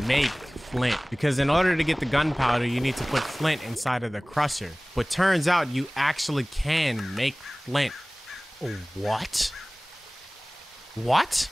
make flint. Because in order to get the gunpowder, you need to put flint inside of the crusher. But turns out you actually can make flint. What? What?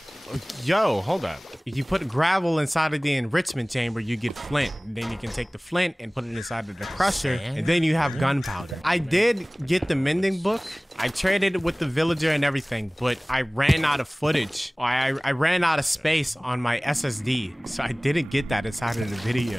Yo, hold up. If you put gravel inside of the enrichment chamber, you get flint. Then you can take the flint and put it inside of the crusher, and then you have gunpowder. I did get the mending book. I traded with the villager and everything, but I ran out of footage. I, I ran out of space on my SSD, so I didn't get that inside of the video.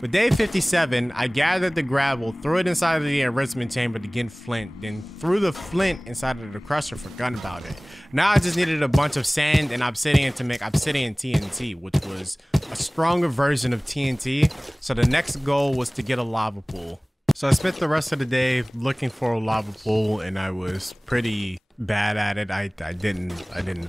With day 57, I gathered the gravel, threw it inside of the enrichment chamber to get flint, then threw the flint inside of the crusher for gunpowder. Now I just needed a bunch of sand and obsidian to make obsidian TNT, which was a stronger version of TNT. So the next goal was to get a lava pool. So I spent the rest of the day looking for a lava pool and I was pretty bad at it. I, I didn't I didn't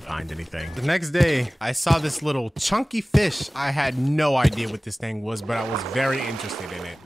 find anything. The next day, I saw this little chunky fish. I had no idea what this thing was, but I was very interested in it.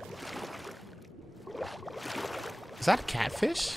Is that a catfish?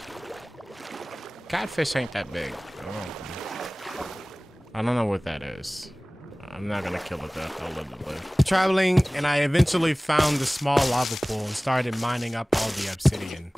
Catfish ain't that big. Oh. I don't know what that is. I'm not gonna kill it though. I'll let it live. Traveling, and I eventually found the small lava pool and started mining up all the obsidian.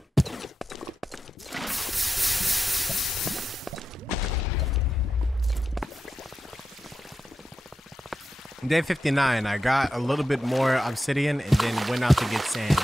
Day 59, I got a little bit more obsidian and then went out to get sand.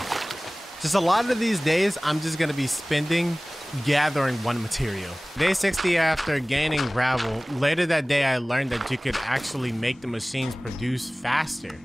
Just a lot of these days, I'm just going to be spending gathering one material. Day 60 after gaining gravel, later that day I learned that you could actually make the machines produce faster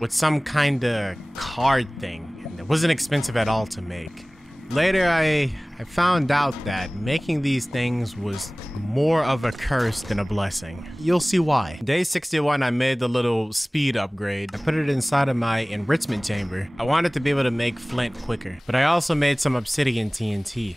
with some kind of card thing. It wasn't expensive at all to make. Later, I, I found out that making these things was more of a curse than a blessing. You'll see why. Day 61, I made the little speed upgrade. I put it inside of my enrichment chamber. I wanted to be able to make flint quicker, but I also made some obsidian TNT.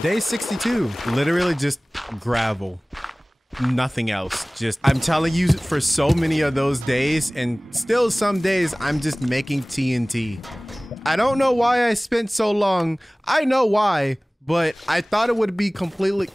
Day 62, literally just gravel nothing else. Just, I'm telling you for so many of those days and still some days I'm just making TNT. I don't know why I spent so long. I know why, but I thought it would be completely...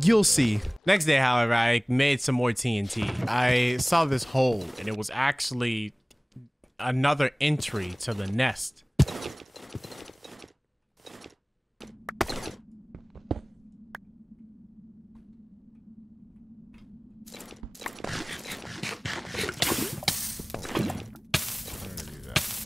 You'll see. Next day, however, I made some more TNT. I saw this hole, and it was actually another entry to the nest.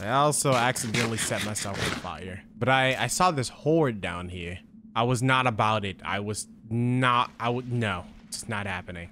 I also accidentally set myself on fire. But I, I saw this horde down here. I was not about it. I was not, I would, no, it's not happening.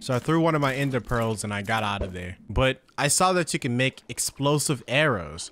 So I threw one of my ender pearls and I got out of there. But I saw that you can make explosive arrows.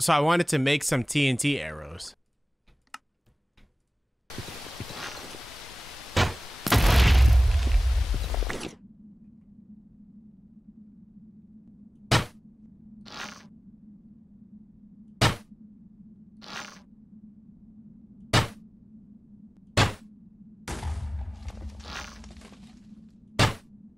So I wanted to make some TNT arrows.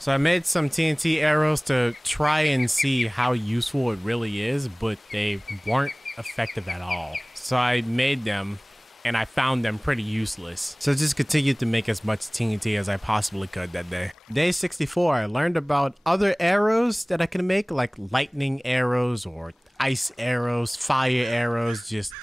So I made some TNT arrows to try and see how useful it really is, but they weren't effective at all. So I made them and I found them pretty useless. So I just continued to make as much TNT as I possibly could that day. Day 64, I learned about other arrows that I can make, like lightning arrows or ice arrows, fire arrows, just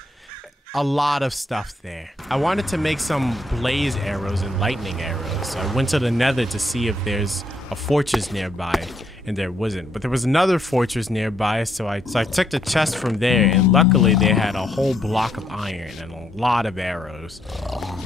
a lot of stuff there. I wanted to make some blaze arrows and lightning arrows. So I went to the nether to see if there's a fortress nearby and there wasn't. But there was another fortress nearby, so I so I took the chest from there and luckily they had a whole block of iron and a lot of arrows.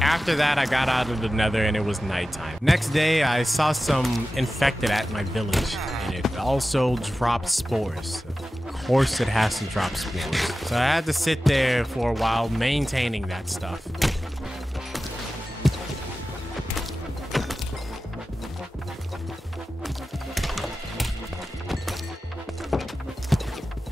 After that, I got out of the nether and it was nighttime. Next day, I saw some infected at my village and it also dropped spores. Of course it has to drop spores. So I had to sit there for a while maintaining that stuff.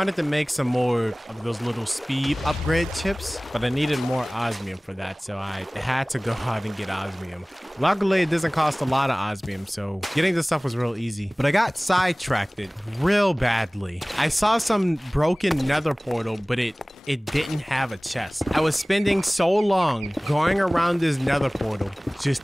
Wanted to make some more of those little speed upgrade chips, but I needed more osmium for that, so I had to go out and get osmium. Luckily, it doesn't cost a lot of osmium, so getting this stuff was real easy. But I got sidetracked real badly. I saw some broken nether portal, but it, it didn't have a chest. I was spending so long going around this nether portal, just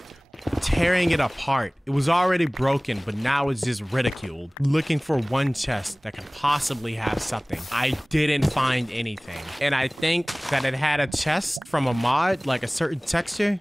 tearing it apart. It was already broken, but now it's just ridiculed. Looking for one chest that could possibly have something. I didn't find anything. And I think that it had a chest from a mod, like a certain texture.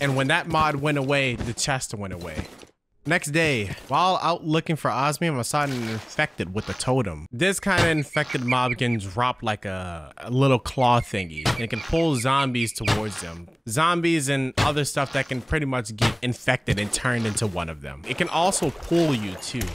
And when that mod went away, the chest went away. Next day, while out looking for osmium, I saw an infected with a totem. This kind of infected mob can drop like a, a little claw thingy. And it can pull zombies towards them. Zombies and other stuff that can pretty much get infected and turned into one of them. It can also pull you too.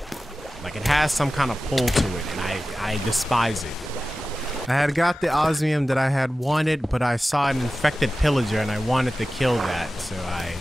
Like it has some kind of pull to it and I, I despise it. I had got the osmium that I had wanted, but I saw an infected pillager and I wanted to kill that. So I,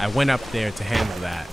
I went up there to handle that.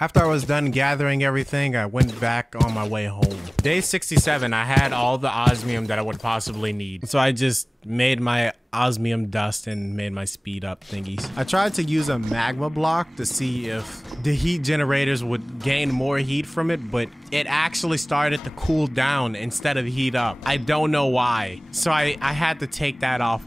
After I was done gathering everything, I went back on my way home. Day 67, I had all the osmium that I would possibly need. So I just made my osmium dust and made my speed up thingies. I tried to use a magma block to see if the heat generators would gain more heat from it, but it actually started to cool down instead of heat up. I don't know why. So I, I had to take that off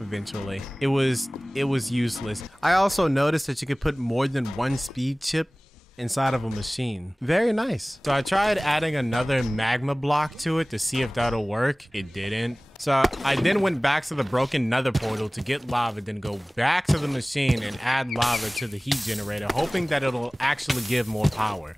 eventually. It was it was useless. I also noticed that you could put more than one speed chip inside of a machine. Very nice. So I tried adding another magma block to it to see if that'll work. It didn't. So uh, I then went back to the broken nether portal to get lava, then go back to the machine and add lava to the heat generator, hoping that it'll actually give more power.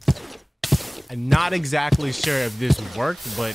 I'm not exactly sure if this worked, but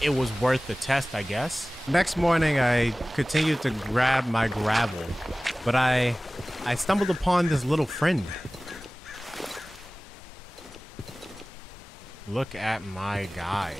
it was worth the test, I guess. Next morning, I continued to grab my gravel, but I, I stumbled upon this little friend. Look at my guy.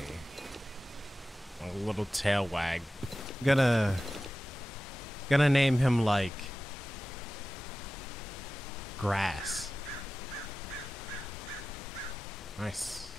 A little tail wag. Gonna... Gonna name him like... Grass. Nice.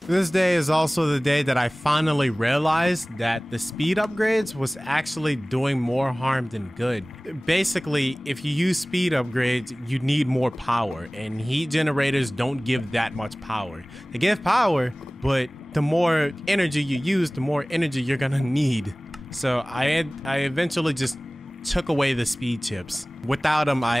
This day is also the day that I finally realized that the speed upgrades was actually doing more harm than good. Basically, if you use speed upgrades, you need more power, and heat generators don't give that much power. They give power, but the more energy you use, the more energy you're gonna need. So I had, I eventually just took away the speed chips. Without them, I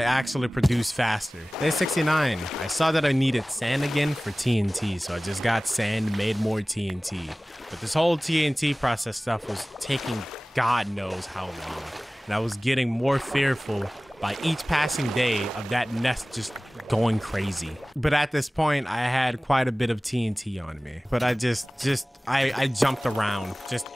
actually produced faster. Day 69, I saw that I needed sand again for TNT, so I just got sand, made more TNT. But this whole TNT process stuff was taking God knows how long. And I was getting more fearful by each passing day of that nest just going crazy. But at this point, I had quite a bit of TNT on me. But I just, just, I, I jumped around just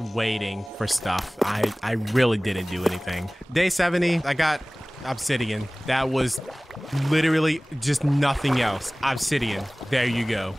waiting for stuff. I, I really didn't do anything. Day 70, I got obsidian. That was literally just nothing else. Obsidian. There you go.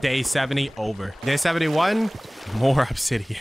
Day 70, over. Day 71, more obsidian.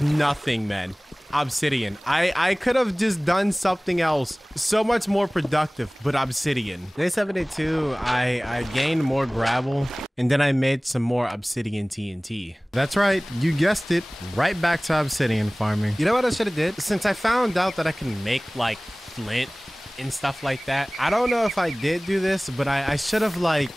nothing, man obsidian. I, I could have just done something else so much more productive, but obsidian. Day 72, I, I gained more gravel and then I made some more obsidian TNT. That's right, you guessed it, right back to obsidian farming. You know what I should have did? Since I found out that I can make like flint and stuff like that. I don't know if I did do this, but I, I should have like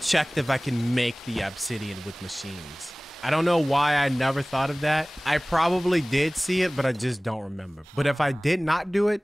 checked if I can make the obsidian with machines. I don't know why I never thought of that. I probably did see it, but I just don't remember. But if I did not do it,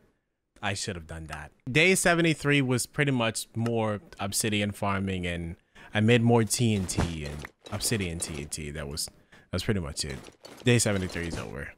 I should have done that. Day 73 was pretty much more obsidian farming and I made more TNT and obsidian TNT. That was that's pretty much it. Day 73 is over.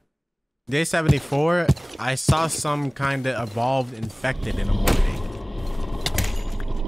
Day 74, I saw some kind of evolved infected in a morning.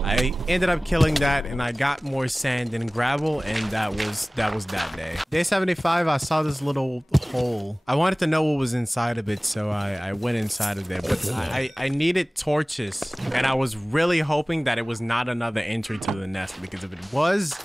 I ended up killing that and I got more sand and gravel and that was that was that day. Day 75, I saw this little hole. I wanted to know what was inside of it, so I, I went inside of there. But I, I needed torches and I was really hoping that it was not another entry to the nest because if it was,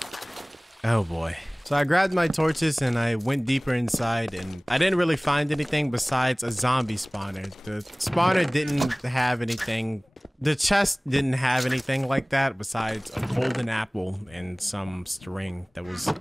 oh boy. So I grabbed my torches and I went deeper inside and I didn't really find anything besides a zombie spawner. The spawner didn't have anything the chest didn't have anything like that besides a golden apple and some string. That was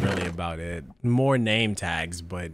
really about it. More name tags, but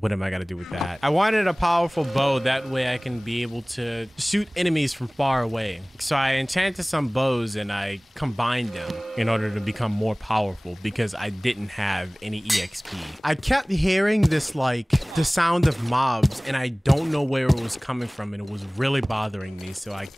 what am I gonna do with that? I wanted a powerful bow. That way I can be able to shoot enemies from far away. So I enchanted some bows and I combined them in order to become more powerful because I didn't have any EXP. I kept hearing this like the sound of mobs and I don't know where it was coming from and it was really bothering me. So I,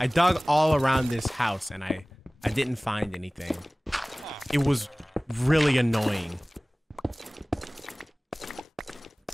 I dug all around this house and I, I didn't find anything. It was really annoying.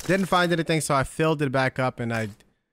Didn't find anything, so I filled it back up and I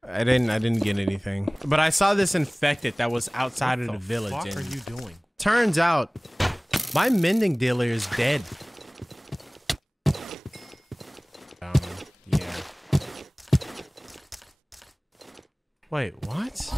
I didn't I didn't get anything. But I saw this infected that was outside what of the, the village. What are you doing? Turns out my mending dealer is dead. Um, yeah. Wait, what?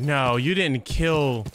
No, you didn't kill...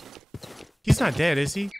He's not dead, is he?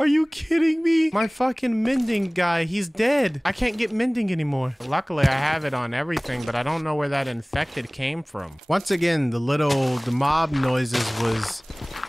Are you kidding me? My fucking mending guy, he's dead. I can't get mending anymore. Luckily, I have it on everything, but I don't know where that infected came from. Once again, the little, the mob noises was,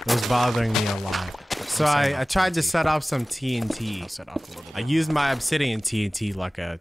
was bothering me a lot. So I, I tried to set off some TNT. Set off a little. I used my obsidian TNT like a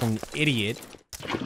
an idiot.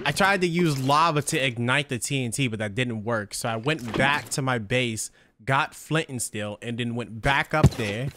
I tried to use lava to ignite the TNT, but that didn't work. So I went back to my base, got flint and steel, and then went back up there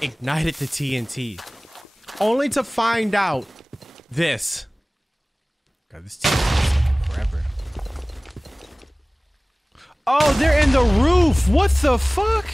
ignited the TNT. Only to find out this. God, this TNT forever. Oh, they're in the roof. What the fuck?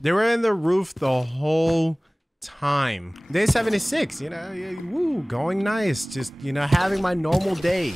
They were in the roof the whole time. Day 76, you know, woo, going nice. Just, you know, having my normal day.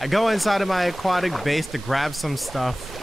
I go inside of my aquatic base to grab some stuff.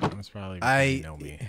That's probably I know me.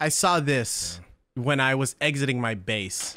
I saw this yeah. when I was exiting my base.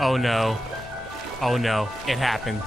Oh no. Oh no. It happened.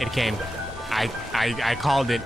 It came. I I I called it.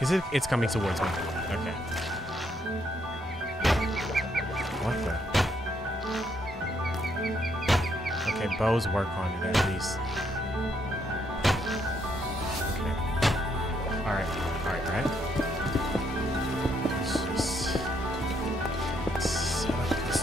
Is it it's coming towards me. Okay. What the? Okay, bows work on it at least. All right. All right. Let's just set up this.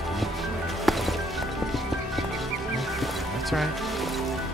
That's right.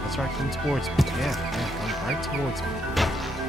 That's right. Come towards me. Yeah. Yeah. Come right towards me.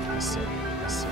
That's it. That's it.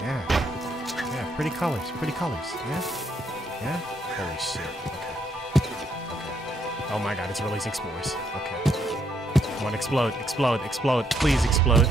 Yeah. Yeah. Pretty colors. Pretty colors. Yeah. Yeah. Holy shit. Okay. Oh my god, it's releasing spores. Okay. Come on, explode, explode, explode. Please explode.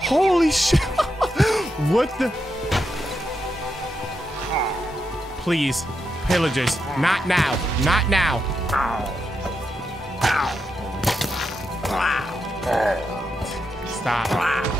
Holy shit! what the? Please, pillagers, not now, not now. Stop.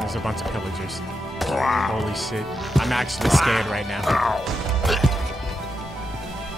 There's a bunch of pillagers. Holy shit. I'm actually scared right now.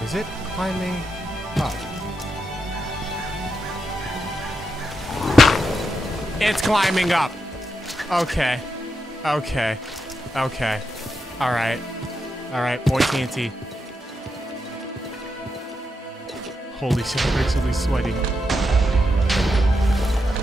Is it climbing up? It's climbing up. Okay. Okay. Okay. Alright. Alright, boy TNT. Holy shit, I'm actually sweating.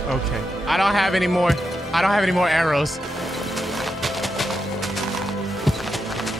Okay. I don't have any more. I don't have any more arrows.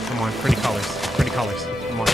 Come on, pretty colors. Pretty colors. Come on.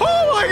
Oh my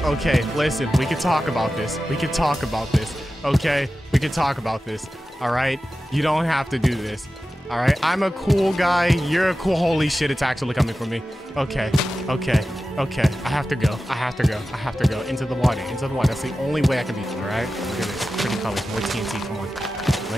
god! Okay, listen, we can talk about this. We can talk about this. Okay? We can talk about this. Alright? You don't have to do this. Alright? I'm a cool guy. You're a cool. Holy shit, it's actually coming for me. Okay. Okay. Okay. I have to go. I have to go. I have to go. Into the water. Into the water. That's the only way I can beat be. Alright? Look at this. Pretty colors. More TNT. Come on.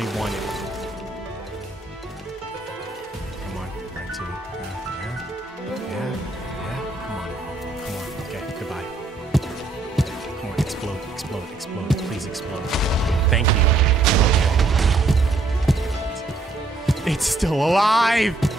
You want it. Come on. Right to it. Yeah. Yeah. Yeah. yeah. Come on. Come on. Okay. Goodbye. Come on, explode, explode, explode. Please explode. Thank you. Okay. It's still alive!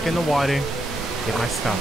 Back in the water, get my stuff.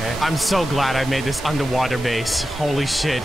Okay. I'm so glad I made this underwater base. Holy shit.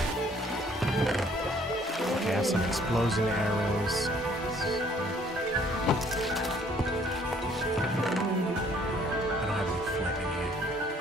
Okay, I have some explosion arrows. I don't have any flint in here.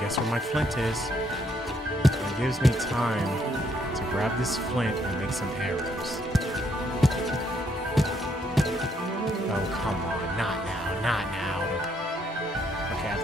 Guess where my flint is? It gives me time to grab this flint and make some arrows. Oh, come on. Not now.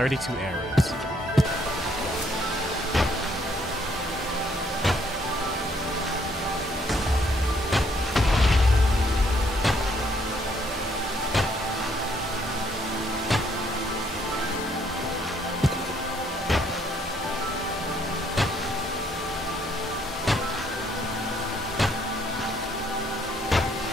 32 arrows.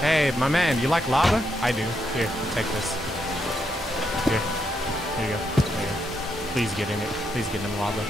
Hey, my man, you like lava? I do. Here, take this. Please get in it. Please get in the lava.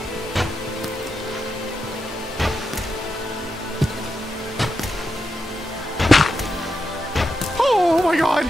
Oh my god!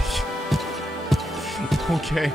okay.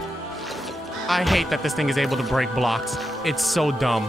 I hate that this thing is able to break blocks. It's so dumb.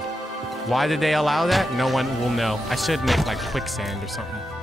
Why did they allow that? No one will know. I should make like quicksand or something.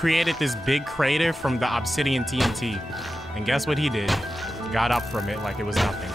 Created this big crater from the obsidian TNT. And guess what he did? Got up from it like it was nothing.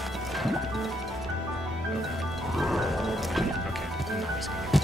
Okay. Okay. I'm not risking it.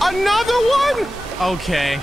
Another one? Okay.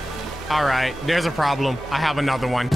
All right. There's a problem. I have another one.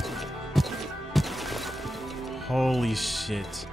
Holy shit.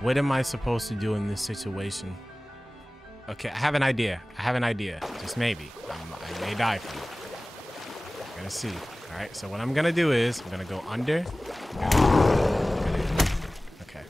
What am I supposed to do in this situation? Okay, I have an idea. I have an idea. Just maybe. Um, I may die from it. I'm gonna see. All right, so what I'm gonna do is I'm gonna go under. Okay.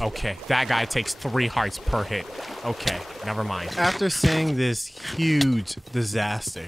Okay, that guy takes three hearts per hit. Okay, never mind. After seeing this huge disaster,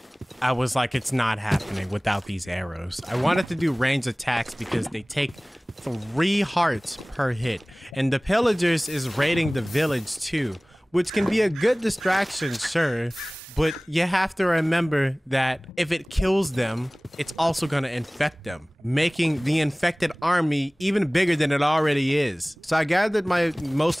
I was like, it's not happening without these arrows. I wanted to do range attacks because they take three hearts per hit. And the pillagers is raiding the village too, which can be a good distraction, sure. But you have to remember that if it kills them, it's also going to infect them, making the infected army even bigger than it already is. So I gathered my most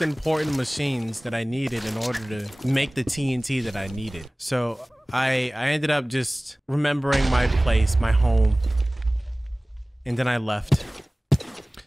important machines that I needed in order to make the TNT that I needed. So I, I ended up just remembering my place, my home, and then I left.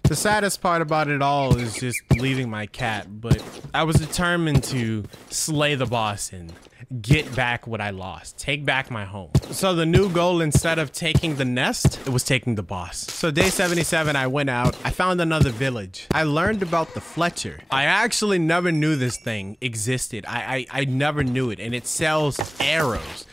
The saddest part about it all is just leaving my cat, but I was determined to slay the boss and get back what I lost, take back my home. So the new goal, instead of taking the nest, it was taking the boss. So day 77, I went out, I found another village. I learned about the Fletcher. I actually never knew this thing existed. I, I, I never knew it, and it sells arrows.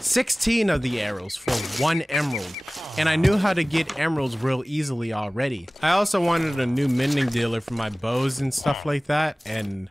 16 of the arrows for one emerald. And I knew how to get emeralds real easily already. I also wanted a new mending dealer for my bows and stuff like that. And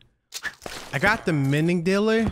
I got the mending dealer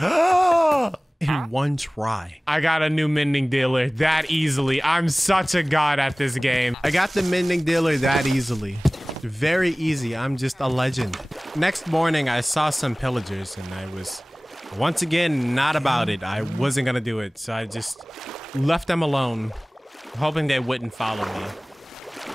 in one try. I got a new mending dealer that easily. I'm such a god at this game. I got the mending dealer that easily. Very easy. I'm just a legend. Next morning, I saw some pillagers and I was once again not about it. I wasn't gonna do it. So I just left them alone, hoping they wouldn't follow me.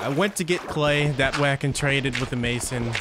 I went to get clay. That way I can trade it with the mason.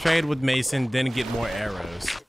Trade with mason, then get more arrows.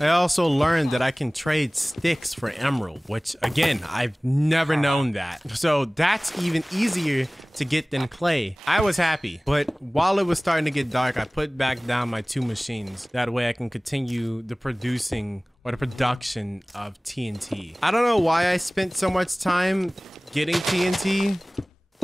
I also learned that I can trade sticks for emerald, which again, I've never known that. So that's even easier to get than clay. I was happy, but while it was starting to get dark, I put back down my two machines. That way I can continue the producing or the production of TNT. I don't know why I spent so much time getting TNT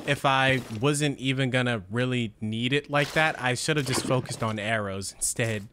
if I wasn't even gonna really need it like that. I should have just focused on arrows instead.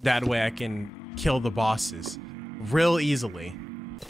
That way I can kill the bosses real easily.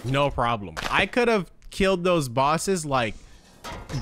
No problem. I could have killed those bosses like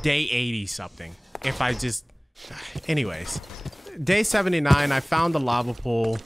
day 80 something if I just... Anyways, day 79, I found the lava pool.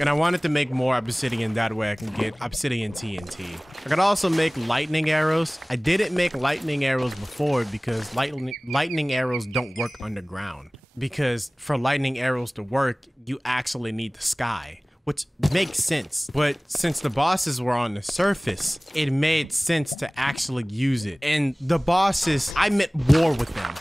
And I wanted to make more obsidian, that way I can get obsidian TNT. I could also make lightning arrows. I didn't make lightning arrows before because lightning, lightning arrows don't work underground. Because for lightning arrows to work, you actually need the sky which makes sense. But since the bosses were on the surface, it made sense to actually use it. And the bosses, I meant war with them.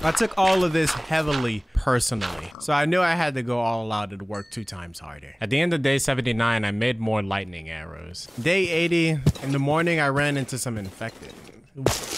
I took all of this heavily personally. So I knew I had to go all out and work two times harder. At the end of day 79, I made more lightning arrows. Day 80, in the morning, I ran into some infected.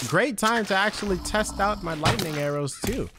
Great time to actually test out my lightning arrows too.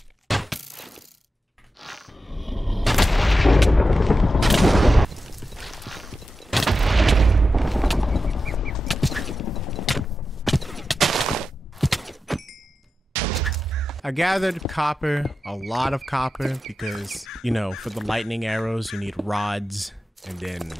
I gathered copper, a lot of copper, because, you know, for the lightning arrows, you need rods, and then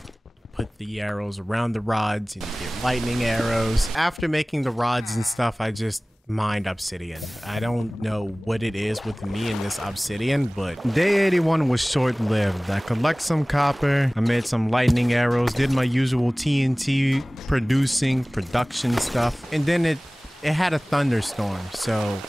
put the arrows around the rods and you get lightning arrows. After making the rods and stuff, I just mined obsidian. I don't know what it is with me and this obsidian, but day 81 was short-lived. I collect some copper, I made some lightning arrows, did my usual TNT producing production stuff, and then it it had a thunderstorm, so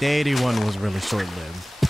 day 81 was really short-lived.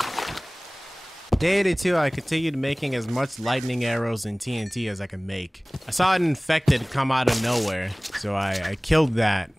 Day 82, I continued making as much lightning arrows and TNT as I could make. I saw an infected come out of nowhere, so I, I killed that.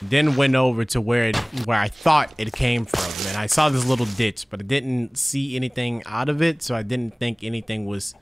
Then went over to where it, where I thought it came from, and I saw this little ditch, but I didn't see anything out of it, so I didn't think anything was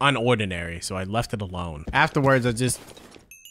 unordinary, so I left it alone. Afterwards, I just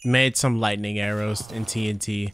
made some lightning arrows and TNT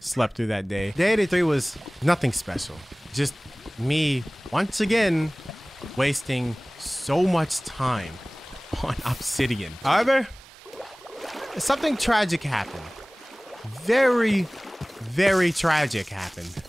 slept through that day. Day 83 was nothing special. Just me, once again, wasting so much time on Obsidian. However, something tragic happened. Very, very tragic happened.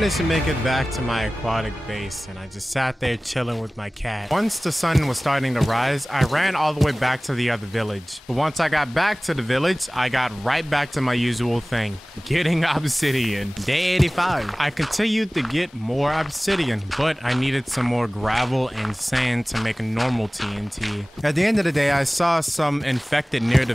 Managed to make it back to my aquatic base and I just sat there chilling with my cat. Once the sun was starting to rise, I ran all the way back to the other village. But once I got back to the village, I got right back to my usual thing, getting obsidian. Day 85. I continued to get more obsidian, but I needed some more gravel and sand to make a normal TNT. At the end of the day, I saw some infected near the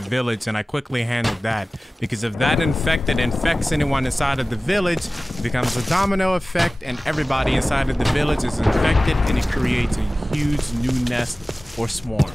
village and I quickly handled that because if that infected infects anyone inside of the village, it becomes a domino effect and everybody inside of the village is infected and it creates a huge new nest or swarm.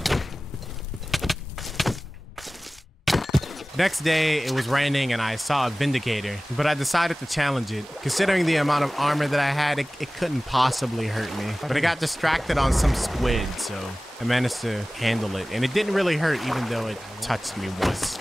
Next day, it was raining and I saw a Vindicator, but I decided to challenge it. Considering the amount of armor that I had, it, it couldn't possibly hurt me. But I got distracted on some squid, so I managed to handle it. And it didn't really hurt even though it touched me once.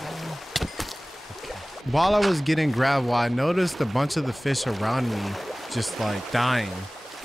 While I was getting gravel, I noticed a bunch of the fish around me just like dying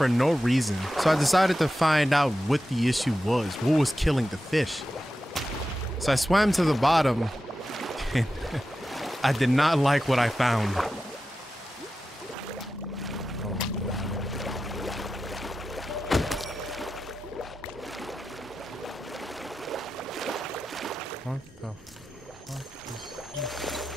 for no reason. So I decided to find out what the issue was. What was killing the fish? So I swam to the bottom and I did not like what I found.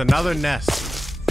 Another nest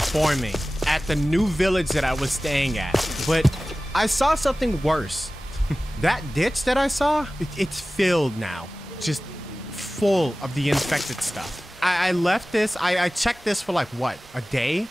forming at the new village that I was staying at, but I saw something worse. that ditch that I saw, it, it's filled now, just full of the infected stuff. I, I left this. I, I checked this for like what a day,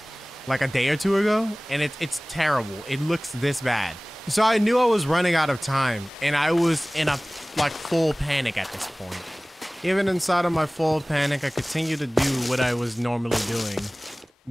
like a day or two ago, and it, it's terrible. It looks this bad. So I knew I was running out of time, and I was in a like full panic at this point. Even inside of my full panic, I continued to do what I was normally doing,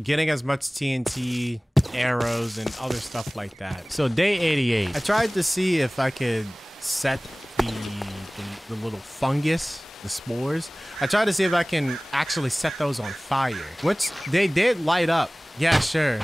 getting as much TNT, arrows, and other stuff like that. So day 88, I tried to see if I could set the, the, the little fungus, the spores. I tried to see if I can actually set those on fire, which they did light up. Yeah, sure.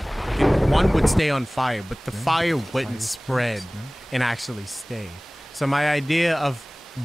One would stay on fire, but the fire wouldn't spread and actually stay. So my idea of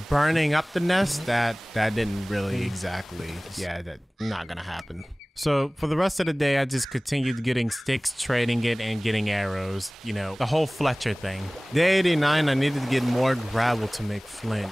burning up the nest, mm-hmm. that that didn't really mm. exactly, yeah, that not gonna happen. So for the rest of the day, I just continued getting sticks, trading it, and getting arrows. You know, the whole Fletcher thing. Day 89, I needed to get more gravel to make flint.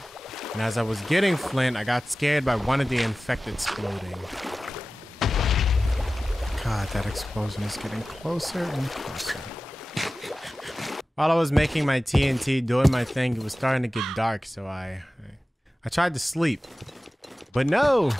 And as I was getting flint, I got scared by one of the infected exploding. God, that explosion is getting closer and closer. While I was making my TNT, doing my thing, it was starting to get dark, so I, I, I tried to sleep. But no,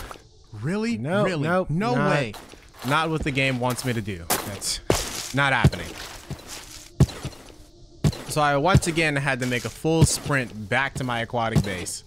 Really? no, really? no, no not- way. Not what the game wants me to do. That's not happening. So I once again had to make a full sprint back to my aquatic base.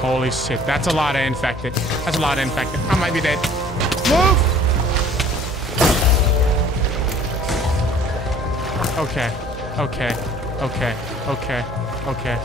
Holy shit, that's a lot of infected. That's a lot of infected. I might be dead. Move! Okay, okay, okay, okay, okay.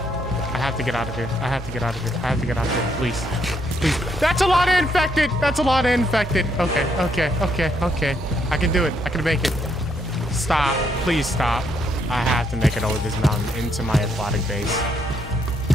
I have to get out of here. I have to get out of here. I have to get out of here. Please. Please. That's a lot of infected. That's a lot of infected. Okay, okay, okay, okay. I can do it. I can make it. Stop. Please stop. I have to make it over this mountain into my aquatic base.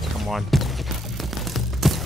Come on.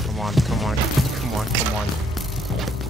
Come on, come on, come on, come on.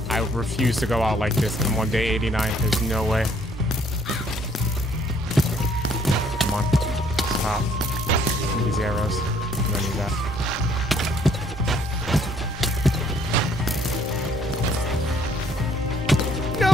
I refuse to go out like this. I'm on day 89. There's no way. on. Stop. These arrows. I don't need that. No!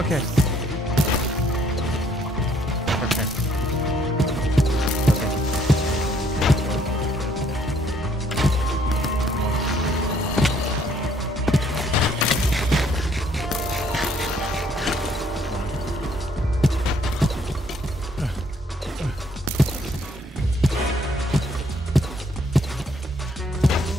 Okay.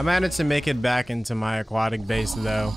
I managed to make it back into my aquatic base though,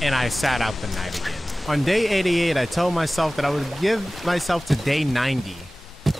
and I sat out the night again. On day 88, I told myself that I would give myself to day 90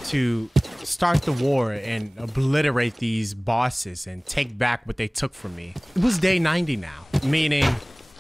to start the war and obliterate these bosses and take back what they took from me. It was day 90 now, meaning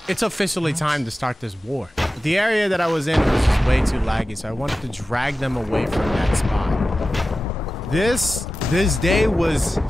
it's officially time to start this war. The area that I was in was just way too laggy, so I wanted to drag them away from that spot. This, this day was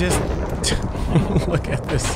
just look at this.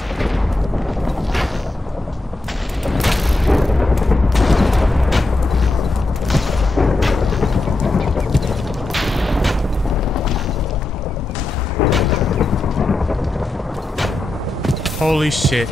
Holy shit.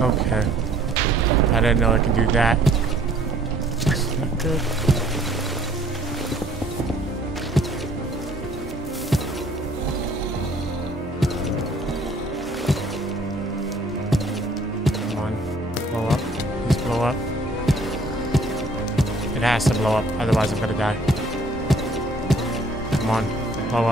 Okay. I didn't know I could do that. That's not good.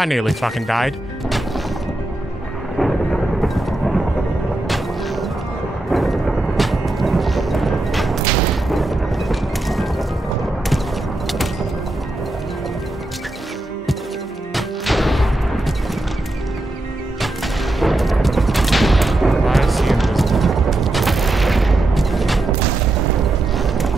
I nearly fucking died.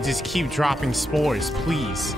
Just keep dropping spores, please?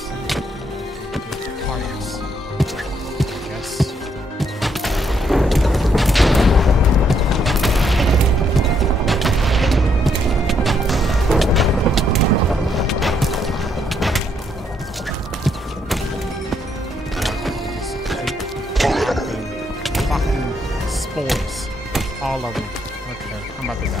All of them. Okay, I'm about to die.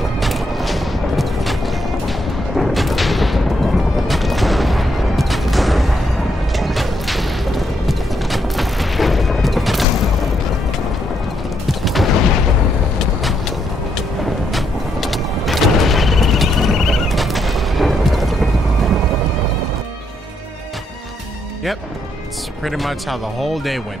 Pretty much how the whole day went.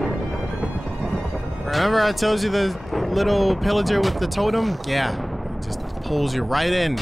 Remember I told you the little pillager with the totem, yeah, it just pulls you right in.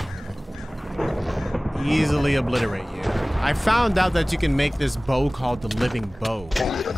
Easily obliterate you. I found out that you can make this bow called the Living Bow.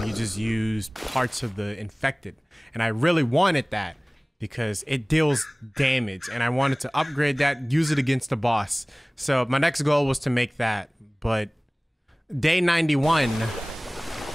You just use parts of the infected. And I really wanted that because it deals damage and I wanted to upgrade that, use it against the boss. So my next goal was to make that, but day 91,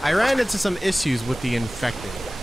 I ran into some issues with the infected.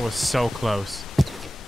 That was so close.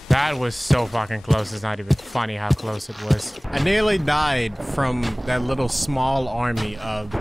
That was so fucking close. It's not even funny how close it was. I nearly died from that little small army of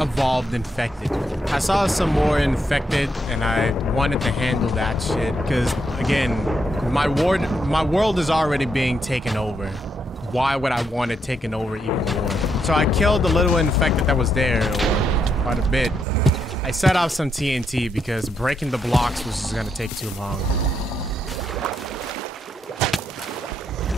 evolved infected. I saw some more infected and I wanted to handle that shit because again, my ward my world is already being taken over. Why would I want it taken over even more? So I killed the little infected that was there or quite a bit I set off some TNT because breaking the blocks was just gonna take too long.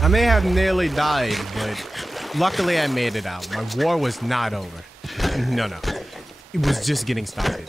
I may have nearly died, but luckily I made it out. My war was not over. No, no. It was just getting started.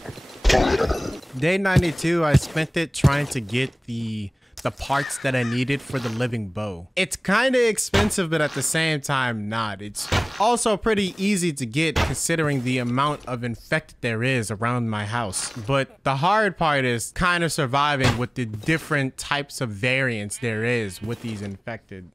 Day 92, I spent it trying to get the the parts that I needed for the living bow. It's kind of expensive, but at the same time, not. It's also pretty easy to get considering the amount of infected there is around my house. But the hard part is kind of surviving with the different types of variants there is with these infected.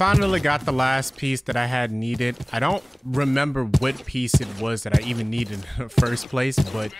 Finally got the last piece that I had needed. I don't remember what piece it was that I even needed in the first place, but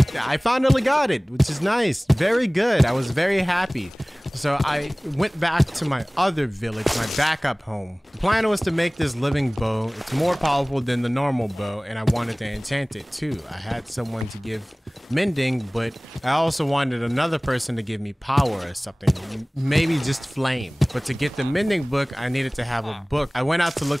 I finally got it, which is nice. Very good. I was very happy. So I went back to my other village, my backup home. The plan was to make this living bow. It's more powerful than the normal bow, and I wanted to enchant it too. I had someone to give mending, but I also wanted another person to give me power or something. Maybe just flame. But to get the mending book, I needed to have a book. I went out to look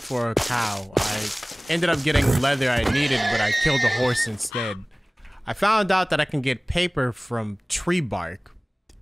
for a cow. I ended up getting leather I needed, but I killed a horse instead. I found out that I can get paper from tree bark,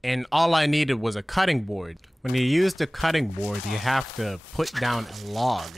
and all I needed was a cutting board. When you use the cutting board, you have to put down a log.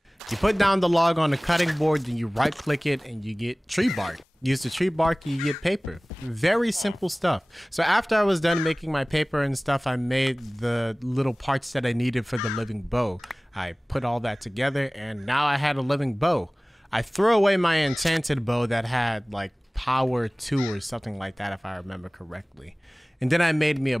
You put down the log on the cutting board, then you right click it and you get tree bark. Use the tree bark, you get paper. Very simple stuff. So after I was done making my paper and stuff, I made the little parts that I needed for the living bow. I put all that together and now I had a living bow. I threw away my enchanted bow that had like power 2 or something like that if I remember correctly. And then I made me a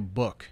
book.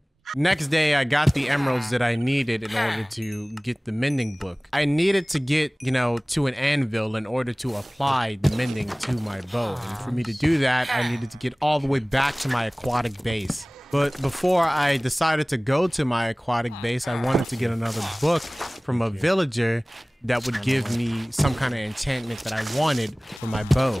Next day, I got the emeralds that I needed in order to get the mending book. I needed to get, you know, to an anvil in order to apply the mending to my bow. And for me to do that, I needed to get all the way back to my aquatic base. But before I decided to go to my aquatic base, I wanted to get another book from a villager that would give me some kind of enchantment that I wanted for my bow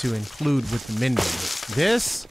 to include with the mending. This,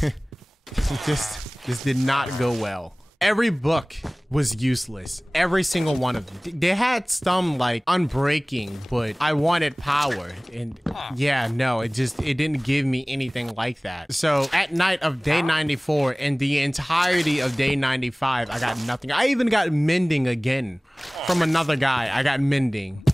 this, this did not go well. Every book was useless. Every single one of them. They had some like unbreaking, but I wanted power. And yeah, no, it just, it didn't give me anything like that. So at night of day 94 and the entirety of day 95, I got nothing. I even got mending again from another guy. I got mending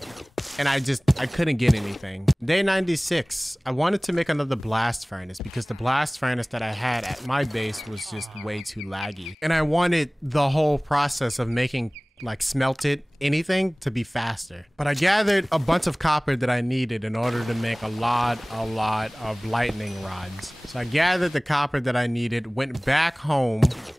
and I just, I couldn't get anything. Day 96, I wanted to make another blast furnace because the blast furnace that I had at my base was just way too laggy. And I wanted the whole process of making like smelted anything to be faster. But I gathered a bunch of copper that I needed in order to make a lot, a lot of lightning rods. So I gathered the copper that I needed, went back home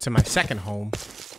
to my second home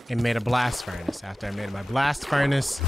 and made a blast furnace. After I made my blast furnace,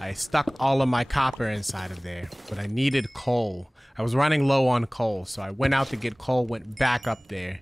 I stuck all of my copper inside of there, but I needed coal. I was running low on coal, so I went out to get coal, went back up there,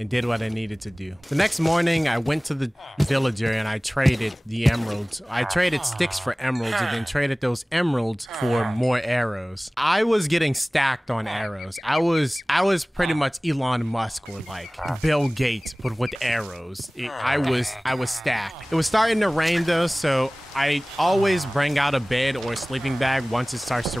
and did what I needed to do. The next morning, I went to the villager and I traded the emeralds. I traded sticks for emeralds and then traded those emeralds for more arrows. I was getting stacked on arrows. I was I was pretty much Elon Musk or like Bill Gates, but with arrows. It, I was I was stacked. It was starting to rain though, so I always bring out a bed or a sleeping bag once it starts to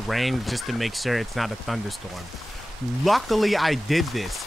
rain just to make sure it's not a thunderstorm. Luckily, I did this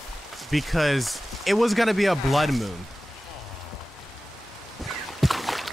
because it was gonna be a blood moon.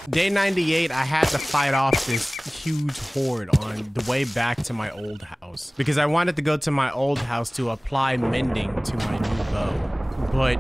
Day 98, I had to fight off this huge horde on the way back to my old house because I wanted to go to my old house to apply mending to my new bow. But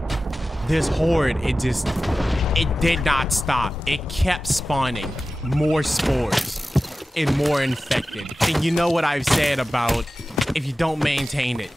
this horde, it just, it did not stop. It kept spawning more spores and more infected. And you know what I've said about if you don't maintain it,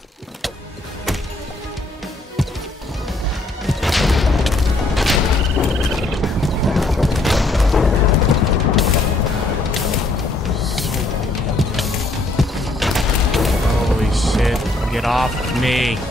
Get off me. I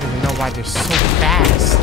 don't even know why they're so fast.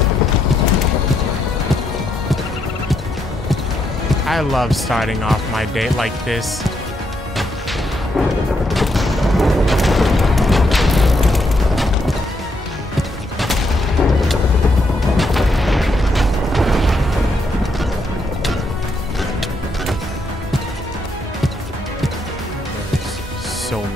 I love starting off my day like this.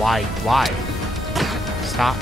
Why? Why? Stop.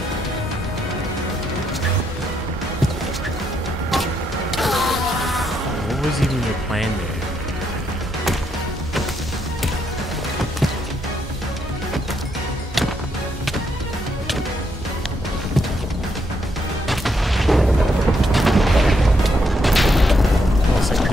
What was even your plan there?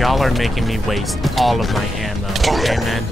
Y'all are making me waste all of my ammo, okay, man?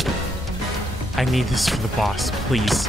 I need this for the boss, please.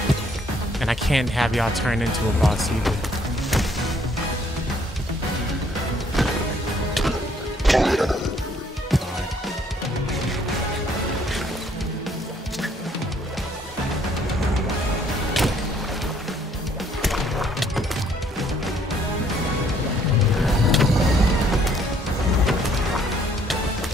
Can't have y'all turn into a boss either.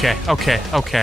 Okay, okay, okay.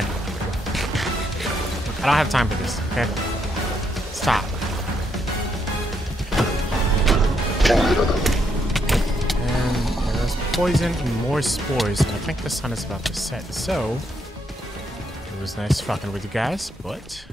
I don't have time for this, okay? Stop. And there's poison and more spores. I think the sun is about to set, so... It was nice fucking with you guys, but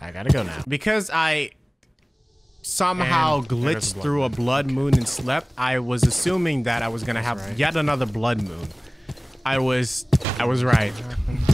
I gotta go now. Because I somehow And glitched a through a blood moon and slept, I was assuming that I was gonna have right. yet another blood moon. I was, I was right.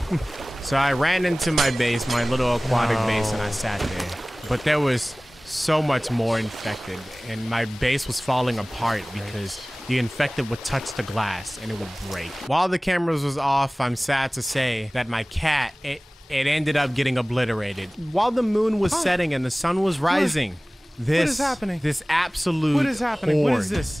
so I ran into my base, my little aquatic base, and I sat there. But there was so much more infected, and my base was falling apart because the infected would touch the glass and it would break. While the cameras was off, I'm sad to say that my cat, it, it ended up getting obliterated. While the moon was setting and the sun was rising. This is happening? This absolute What is happening? What is this?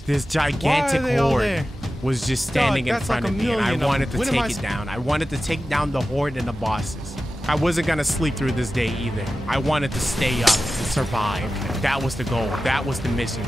This gigantic they all horde there? Was just standing in front like of me, and I wanted to them. When am take I it down. I wanted to take down the horde and the bosses. I wasn't gonna sleep through this day either. I wanted to stay up and survive. That was the goal. That was the mission.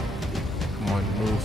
Come on, move.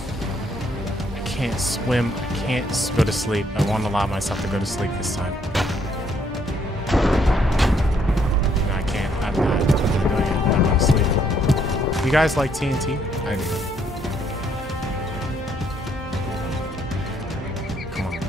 I can't swim. I can't go to sleep. I won't allow myself to go to sleep this time. No, I can't. I'm not. I'm not doing it. I'm not sleep. You guys like TNT? I do.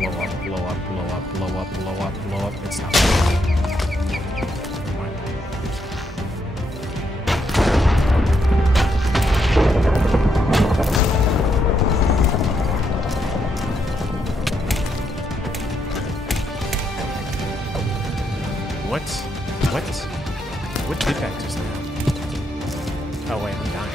Blow up, blow up, blow up, blow up, blow up, blow up. It's not.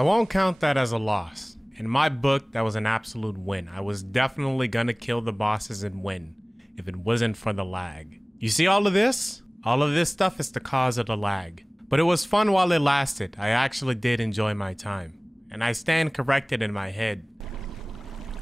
I won't count that as a loss. In my book, that was an absolute win. I was definitely gonna kill the bosses and win if it wasn't for the lag. You see all of this? All of this stuff is the cause of the lag. But it was fun while it lasted. I actually did enjoy my time. And I stand corrected in my head.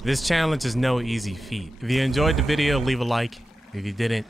This challenge is no easy feat. If you enjoyed the video, leave a like. If you didn't,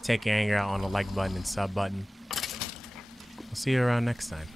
take your anger out on the like button and sub button. I'll see you around next time.